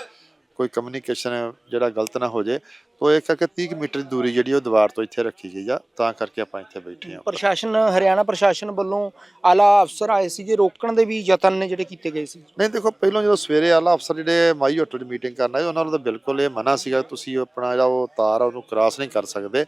ਕੋਈ ਕਮਿਊਨੀਕੇਸ਼ਨ ਜਿਹੜਾ ਗਲਤ ਨਾ ਹੋ ਜੇ ਤੋ ਇਹ ਕਰਕੇ 30 ਕੁ ਮੀਟਰ ਦੀ ਦੂਰੀ ਜਿਹੜੀ ਉਹ ਦੀਵਾਰ ਤੋਂ ਇੱਥੇ ਰੱਖੀ ਗਈ ਆ ਤਾਂ ਕਰਕੇ ਆਪਾਂ ਇੱਥੇ ਬੈਠੇ ਹਾਂ। ਪ੍ਰਸ਼ਾਸਨ ਹਰਿਆਣਾ ਪ੍ਰਸ਼ਾਸਨ ਵੱਲੋਂ ਆਲਾ ਅਫਸਰ ਆਏ ਸੀ ਜੇ ਰੋਕਣ ਦੇ ਵੀ ਯਤਨ ਨੇ ਜਿਹੜੇ ਕੀਤੇ ਗਏ ਸੀ? ਨਹੀਂ ਦੇਖੋ ਪਹਿਲਾਂ ਜਦੋਂ ਸਵੇਰੇ ਆਲਾ ਅਫਸਰ ਜਿਹੜੇ ਮਾਈ ਹੋਟਲ 'ਚ ਮੀਟਿੰਗ ਕਰਨ ਆਏ ਉਹਨਾਂ ਨੂੰ ਤਾਂ ਬਿਲਕੁਲ ਇਹ ਮਨਾ ਸੀਗਾ ਤੁਸੀਂ ਆਪਣਾ ਜਿਹੜਾ ਉਹ ਤਾਰ ਆ ਉਹਨੂੰ ਕ੍ਰਾਸ ਨਹੀਂ ਕਰ ਸਕਦੇ।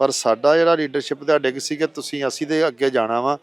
ਪਰ ਸਾਡਾ ਜਿਹੜਾ ਲੀਡਰਸ਼ਿਪ ਦਾ ਡਿੱਗ ਸੀ ਕਿ ਤੁਸੀਂ ਅਸੀਂ ਦੇ ਅੱਗੇ ਜਾਣਾ ਵਾ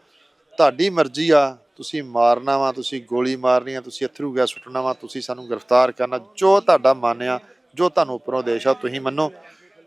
ਤੁਹਾਡੀ ਮਰਜ਼ੀ ਆ ਤੁਸੀਂ ਮਾਰਨਾ ਵਾ ਤੁਸੀਂ ਗੋਲੀ ਮਾਰਨੀ ਆ ਤੁਸੀਂ ਅਥਰੂ ਗੈਸ ਸੁੱਟਣਾ ਵਾ ਤੁਸੀਂ ਸਾਨੂੰ ਗ੍ਰਿਫਤਾਰ ਕਰਨਾ। ਜੋ ਤੁਹਾਡਾ ਮਨ ਆ ਜੋ ਤੁਹਾਨੂੰ ਉੱਪਰੋਂ ਦੇਸ਼ ਆ ਤੁਸੀਂ ਮੰਨੋ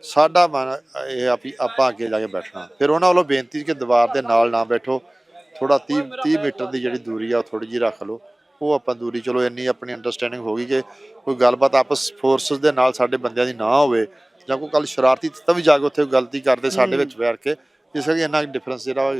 ਸਾਡਾ ਮਨ ਇਹ ਆ ਵੀ ਆਪਾਂ ਅੱਗੇ ਜਾ ਕੇ ਬੈਠਣਾ। ਫਿਰ ਉਹਨਾਂ ਵੱਲੋਂ ਬੇਨਤੀ ਸੀ ਕਿ ਦੀਵਾਰ ਦੇ ਨਾਲ ਨਾ ਬੈਠੋ। ਥੋੜਾ 30 30 ਮੀਟਰ ਦੀ ਜਿਹੜੀ ਦੂਰੀ ਆ ਉਹ ਥੋੜੀ ਜਿਹੀ ਰੱਖ ਲਓ। ਉਹ ਆਪਾਂ ਦੂਰੀ ਚਲੋ ਇੰਨੀ ਆਪਣੀ ਅੰਡਰਸਟੈਂਡਿੰਗ ਹੋ ਗਈ ਕਿ ਕੋਈ ਗੱਲਬਾਤ ਆਪਸ ਫੋਰਸਸ ਦੇ ਨਾਲ ਸਾਡੇ ਬੰਦਿਆਂ ਦੀ ਨਾ ਹੋਵੇ ਜਾਂ ਕੋਈ ਕੱਲ ਸ਼ਰਾਰਤੀ ਤੱਤ ਵੀ ਜਾ ਕੇ ਉੱਥੇ ਗਲਤੀ ਕਰਦੇ ਸਾਡੇ ਵਿੱਚ ਬੈਠ ਕੇ ਇਸ ਕਰਕੇ ਇੰਨਾ ਡਿਫਰੈਂਸ ਜਿਹੜਾ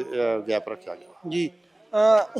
ਗੈਪ ਰੱਖਿਆ ਗਿਆ। ਜੀ।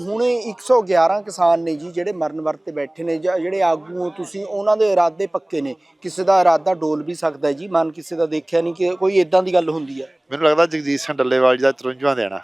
ਹੁਣੇ 111 ਕਿਸਾਨ ਨੇ ਜੀ ਜਿਹੜੇ ਮਰਨ ਵਰਤੇ ਬੈਠੇ ਨੇ ਜਾਂ ਜਿਹੜੇ ਆਗੂ ਤੁਸੀਂ ਉਹਨਾਂ ਦੇ ਇਰਾਦੇ ਪੱਕੇ ਨੇ। ਕਿਸੇ ਦਾ ਇਰਾਦਾ ਡੋਲ ਵੀ ਸਕਦਾ ਜੀ। ਮਨ ਕਿਸੇ ਦਾ ਦੇਖਿਆ ਨਹੀਂ ਕਿ ਕੋਈ ਇਦਾਂ ਦੀ ਗੱਲ ਹੁੰਦੀ ਹੈ। ਮੈਨੂੰ ਲੱਗਦਾ ਜਗਜੀਤ ਸਿੰਘ ਡੱਲੇਵਾਲ ਜੀ ਦਾ 53ਵਾਂ ਦੇਣਾ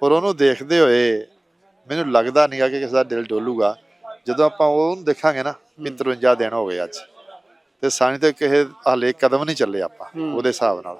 ਪਰ ਉਹਨੂੰ ਦੇਖਦੇ ਹੋਏ ਮੈਨੂੰ ਲੱਗਦਾ ਨਹੀਂਗਾ ਕਿ ਕਿਸੇ ਦਾ ਦਿਲ ਡੋਲੂਗਾ। ਜਦੋਂ ਆਪਾਂ ਉਹਨੂੰ ਦੇਖਾਂਗੇ ਨਾ ਵੀ 53 ਦਿਨ ਹੋ ਗਏ ਅੱਜ। ਤੇ ਸਾਨੀ ਤੇ ਕਿਸੇ ਹਾਲੇ ਕਦਮ ਨਹੀਂ ਚੱਲੇ ਆਪਾਂ। ਉਹਦੇ ਹਿਸਾਬ ਨਾਲ।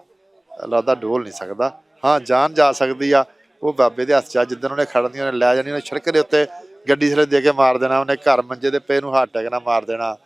ਲੱਗਦਾ ਡੋਲ ਨਹੀਂ ਸਕਦਾ। ਹਾਂ ਜਾਨ ਜਾ ਸਕਦੀ ਆ। ਉਹ ਬਾਬੇ ਦੇ ਹੱਥ ਚ ਆ ਜਿੱਦਣ ਉਹਨੇ ਖੜਨ ਉਹਨੇ ਲੈ ਜਾਣੀ ਉਹਨੇ ਸੜਕ ਦੇ ਉੱਤੇ ਗੱਡੀ ਥਲੇ ਦੇ ਕੇ ਮਾਰ ਦੇਣਾ ਉਹਨੇ ਘਰ ਮੰਜੇ ਦੇ ਪਏ ਨੂੰ ਹਾਰਟ ਅਟੈਕ ਨਾਲ ਮਾਰ ਦੇਣਾ।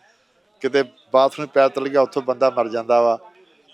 ਕਿਤੇ ਬਾਥਰੂਮ ਪੈਰ ਤਲ ਗਿਆ ਉੱਥੋਂ ਬੰਦਾ ਮਰ ਜਾਂਦਾ ਵਾ।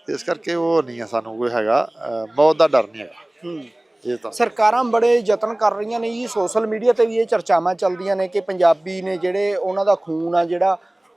ਇਸ ਕਰਕੇ ਉਹ ਨਹੀਂ ਆ ਸਾਨੂੰ ਕੋਈ ਹੈਗਾ। ਮੌਤ ਦਾ ਡਰ ਨਹੀਂ ਹੈਗਾ। ਇਹ ਤਾਂ। ਸਰਕਾਰਾਂ ਬੜੇ ਯਤਨ ਕਰ ਰਹੀਆਂ ਨੇ ਜੀ। ਸੋਸ਼ਲ ਮੀਡੀਆ ਤੇ ਵੀ ਇਹ ਚਰਚਾਵਾਂ ਚੱਲਦੀਆਂ ਨੇ ਕਿ ਪੰਜਾਬੀ ਨੇ ਜਿਹੜੇ ਉਹਨਾਂ ਦਾ ਖੂਨ ਆ ਜਿਹੜਾ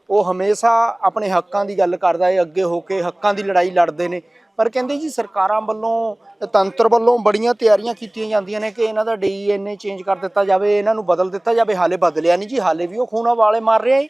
ਉਹ ਹਮੇਸ਼ਾ ਆਪਣੇ ਹੱਕਾਂ ਦੀ ਗੱਲ ਕਰਦਾ ਹੈ ਅੱਗੇ ਹੋ ਕੇ ਹੱਕਾਂ ਦੀ ਲੜਾਈ ਲੜਦੇ ਨੇ। ਪਰ ਕਹਿੰਦੇ ਜੀ ਸਰਕਾਰਾਂ ਵੱਲੋਂ ਤੰਤਰ ਵੱਲੋਂ ਬੜੀਆਂ ਤਿਆਰੀਆਂ ਕੀਤੀਆਂ ਜਾਂਦੀਆਂ ਨੇ ਕਿ ਇਹਨਾਂ ਦਾ ਡੀਐਨਏ ਚੇਂਜ ਕਰ ਦਿੱਤਾ ਜਾਵੇ ਇਹਨਾਂ ਨੂੰ ਬਦਲ ਦਿੱਤਾ ਜਾਵੇ ਹਾਲੇ ਬਦਲਿਆ ਨਹੀਂ ਜੀ ਹਾਲੇ ਵੀ ਉਹ ਖੂਨਾਂ ਵਾਲੇ ਮਾਰ ਰਹੇ ਆ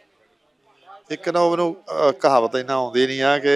ਇੱਕ ਨਾ ਉਹਨੂੰ ਕਹਾਵਤ ਇਹਨਾਂ ਆਉਂਦੀ ਨਹੀਂ ਆ ਕਿ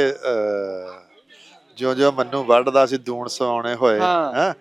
ਜਿਉਂ ਜਿਉਂ ਮੰਨੂ ਵੱਢਦਾ ਸੀ ਦੂਣ ਸਵਾਉਣੇ ਹੋਏ ਹਾਂ। ਹੈ?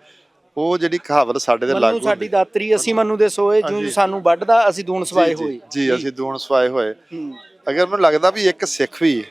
ਉਹ ਜਿਹੜੀ ਕਹਾਵਤ ਸਾਡੇ ਤੇ ਮੰਨੂ ਲਾਗੂ ਸਾਡੀ ਦਾਤਰੀ ਅਸੀਂ ਮੰਨੂ। ਦੇ ਸੋਏ ਜਿਉਂ। ਸਾਨੂੰ ਵੱਢਦਾ ਅਸੀਂ ਦੂਣ ਸਵਾਏ ਹੋਏ। ਜੀ। ਅਸੀਂ ਦੂਣ ਸਵਾਏ ਹੋਏ। ਹੂੰ। ਅਗਰ ਮੈਨੂੰ ਲੱਗਦਾ ਵੀ ਇੱਕ ਸਿੱਖ ਵੀ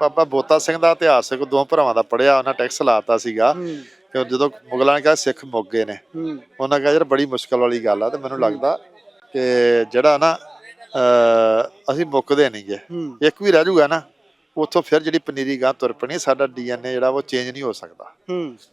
ਬਾਬਾ ਬੋਤਾ ਸਿੰਘ ਦਾ ਇਤਿਹਾਸਕ ਦੋ ਭਰਾਵਾਂ ਦਾ ਪੜਿਆ ਉਹਨਾਂ ਟੈਕਸ ਲਾਤਾ ਸੀਗਾ। ਕਿ ਜਦੋਂ ਮੁਗਲਾਂ ਨੇ ਕਿਹਾ ਸਿੱਖ ਮੁੱਕ ਗਏ ਨੇ ਉਹਨਾਂ ਕਿਹਾ ਯਾਰ ਬੜੀ ਮੁਸ਼ਕਲ ਵਾਲੀ ਗੱਲ ਆ ਤੇ ਮੈਨੂੰ ਲੱਗਦਾ ਕਿ ਜਿਹੜਾ ਨਾ ਅਸੀਂ ਮੁੱਕਦੇ ਨਹੀਂਗੇ ਇੱਕ ਵੀ ਰਹਿ ਜਾਊਗਾ ਨਾ ਉੱਥੋਂ ਫਿਰ ਜਿਹੜੀ ਪਨੀਰੀ ਗਾਂ ਤੁਰ ਪਣੀ ਸਾਡਾ ਡੀਐਨਏ ਜਿਹੜਾ ਉਹ ਚੇਂਜ ਨਹੀਂ ਹੋ ਸਕਦਾ।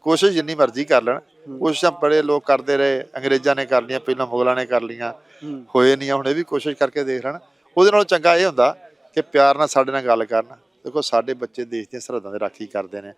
ਕੋਸ਼ਿਸ਼ ਜਿੰਨੀ ਮਰਜ਼ੀ ਕਰ ਲੈਣ। ਕੋਸ਼ਿਸ਼ਾਂ ਬੜੇ ਲੋਕ ਕਰਦੇ ਰਹੇ ਅੰਗਰੇਜ਼ਾਂ ਨੇ ਕਰ ਲਈਆਂ ਪਹਿਲਾਂ ਮੁਗਲਾਂ ਨੇ ਕਰ ਲਈਆਂ ਹੂੰ। ਹੋਏ ਨਹੀਂ ਹੁਣ ਇਹ ਵੀ ਕੋਸ਼ਿਸ਼ ਕਰਕੇ ਦੇਖ ਲੈਣ। ਉਹਦੇ ਨਾਲੋਂ ਚੰਗਾ ਇਹ ਹੁੰਦਾ ਕਿ ਪਿਆਰ ਨਾਲ ਸਾਡੇ ਨਾਲ ਗੱਲ ਕਰਨ। ਦੇਖੋ ਸਾਡੇ ਬੱਚੇ ਦੇਸ਼ ਦੀਆਂ ਸਰਹੱਦਾਂ ਦੇ ਰਾਖੀ ਕਰਦੇ ਨੇ।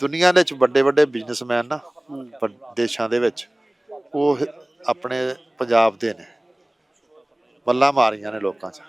ਦੁਨੀਆ ਦੇ ਵਿੱਚ ਵੱਡੇ ਵੱਡੇ ਬਿਜ਼ਨਸਮੈਨ ਨਾ ਦੇਸ਼ਾਂ ਦੇ ਵਿੱਚ ਉਹ ਆਪਣੇ ਪੰਜਾਬ ਦੇ ਨੇ। ਮੱਲਾਂ ਮਾਰੀਆਂ ਨੇ ਲੋਕਾਂ 'ਚ।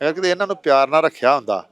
ਅਗਰ ਕਿਤੇ ਇਹਨਾਂ ਨੂੰ ਪਿਆਰ ਨਾਲ ਰੱਖਿਆ ਹੁੰਦਾ?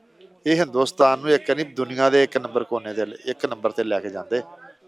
ਇਹ ਹਿੰਦੁਸਤਾਨ ਨੂੰ ਇੱਕ ਨਹੀਂ ਦੁਨੀਆ ਦੇ ਇੱਕ ਨੰਬਰ ਕੋਨੇ ਤੇ ਇੱਕ ਨੰਬਰ ਤੇ ਲੈ ਕੇ ਜਾਂਦੇ।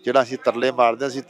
ਜਿਹੜਾ ਅਸੀਂ ਤਰਲੇ ਮਾਰਦੇ ਅਸੀਂ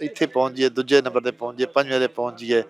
ਇੱਥੇ ਪਹੁੰਚ ਜਾਈਏ ਦੂਜੇ ਨੰਬਰ ਤੇ ਪਹੁੰਚ ਜਾਈਏ ਪੰਜਵੇਂ ਤੇ ਪਹੁੰਚ ਜਾਈਏ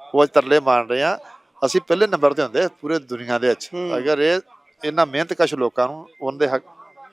ਉਹ ਤਰਲੇ ਮਾਰ ਰਹੇ ਆ ਅਸੀਂ ਪਹਿਲੇ ਨੰਬਰ ਤੇ ਹੁੰਦੇ ਪੂਰੇ ਦੁਨੀਆ ਦੇ ਵਿੱਚ। ਅਗਰ ਇਹ ਇਹਨਾਂ ਮਿਹਨਤਕਸ਼ ਲੋਕਾਂ ਨੂੰ ਉਹਨਾਂ ਦੇ ਹੱਕ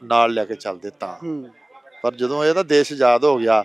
ਨਾਲ ਲੈ ਕੇ ਚੱਲਦੇ ਤਾਂ। ਪਰ ਜਦੋਂ ਇਹਦਾ ਦੇਸ਼ ਆਜ਼ਾਦ ਹੋ ਗਿਆ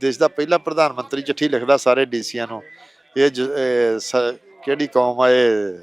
ਦੇਸ਼ ਦਾ ਪਹਿਲਾ ਪ੍ਰਧਾਨ ਮੰਤਰੀ ਚਿੱਠੀ ਲਿਖਦਾ ਸਾਰੇ ਡੀਸੀਆਂ ਨੂੰ ਇਹ ਕਿਹੜੀ ਕੌਮ ਆ ਇਹ?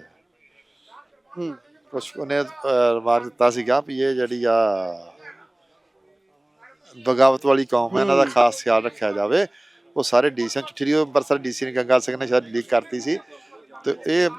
ਹੂੰ। ਕੁਛ ਉਹਨੇ ਰਿਮਾਰਕ ਦਿੱਤਾ ਸੀਗਾ ਵੀ ਇਹ ਜਿਹੜੀ ਆ ਬਗਾਵਤ ਵਾਲੀ ਕੌਮ ਹੈ ਇਹਨਾਂ ਦਾ। ਖਾਸ ਖਿਆਲ ਰੱਖਿਆ ਜਾਵੇ। ਉਹ ਸਾਰੇ ਡੀਸੀਆਂ ਚਿੱਠੀ ਉਹ ਅੰਮ੍ਰਿਤਸਰ ਡੀਸੀ ਨੇ ਗੰਗਾ ਸਿੰਘ ਨੇ ਸ਼ਾਇਦ ਲੀਕ ਕਰਤੀ ਸੀ। ਤੇ ਇਹ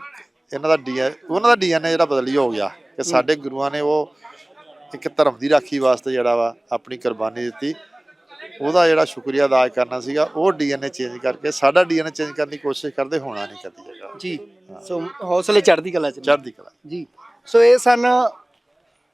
ਇਹਨਾਂ ਦਾ ਡੀ ਉਹਨਾਂ ਦਾ ਡੀਐਨਏ ਜਿਹੜਾ ਬਦਲੀ ਹੋ ਗਿਆ। ਕਿ ਸਾਡੇ ਗੁਰੂਆਂ ਨੇ ਉਹ ਇੱਕ ਧਰਮ ਦੀ ਰਾਖੀ ਵਾਸਤੇ ਜਿਹੜਾ ਵਾ ਆਪਣੀ ਕੁਰਬਾਨੀ ਦਿੱਤੀ। ਉਹਦਾ ਜਿਹੜਾ ਸ਼ੁਕਰੀਆ ਅਦਾ ਕਰਨਾ ਸੀਗਾ ਉਹ ਡੀਐਨਏ ਚੇਂਜ ਕਰਕੇ ਸਾਡਾ ਡੀਐਨਏ ਚੇਂਜ ਕਰਨ ਦੀ ਕੋਸ਼ਿਸ਼ ਕਰਦੇ ਹੋਣਾ ਨਹੀਂ ਕਦੀ ਜਗ੍ਹਾ ਜੀ ਸੋ ਹੌਸਲੇ ਚੜ੍ਹਦੀ ਕਲਾ ਚ। ਚੜ੍ਹਦੀ ਕਲਾ। ਜੀ ਸੋ ਇਹ ਸਨ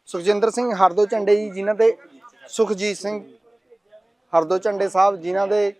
ਸੁਖਜਿੰਦਰ ਸਿੰਘ ਹਰਦੋ ਝੰਡੇ ਜੀ ਜਿਨ੍ਹਾਂ ਦੇ ਸੁਖਜੀਤ ਸਿੰਘ ਹਰਦੋ ਝੰਡੇ ਸਾਹਿਬ ਜਿਨ੍ਹਾਂ ਦੇ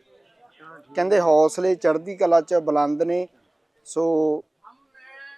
ਕਹਿੰਦੇ ਹੌਸਲੇ ਚੜ੍ਹਦੀ ਕਲਾ ਚ ਬੁਲੰਦ ਨੇ। ਸੋ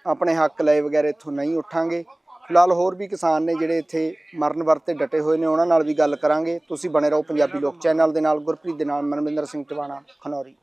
ਆਪਣੇ ਹੱਕ ਲਏ ਵਗੈਰੇ ਇੱਥੋਂ ਨਹੀਂ ਉੱਠਾਂਗੇ। ਫਿਲਹਾਲ ਹੋਰ ਵੀ ਕਿਸਾਨ ਨੇ ਜਿਹੜੇ ਇੱਥੇ ਮਰਨ ਵਰਤੇ ਡਟੇ ਹੋਏ ਨੇ, ਉਹਨਾਂ ਨਾਲ ਵੀ ਗੱਲ ਕਰਾਂਗੇ। ਤੁਸੀਂ ਬਣੇ ਰਹੋ ਪੰਜਾਬੀ ਲੋਕ ਚੈਨਲ ਦੇ ਨਾਲ, ਗੁਰਪ੍ਰੀਤ ਦੇ ਨਾਲ, ਮਨਵਿੰਦਰ ਸਿੰਘ ਟਿਵਾਣਾ, ਖਨੌਰੀ।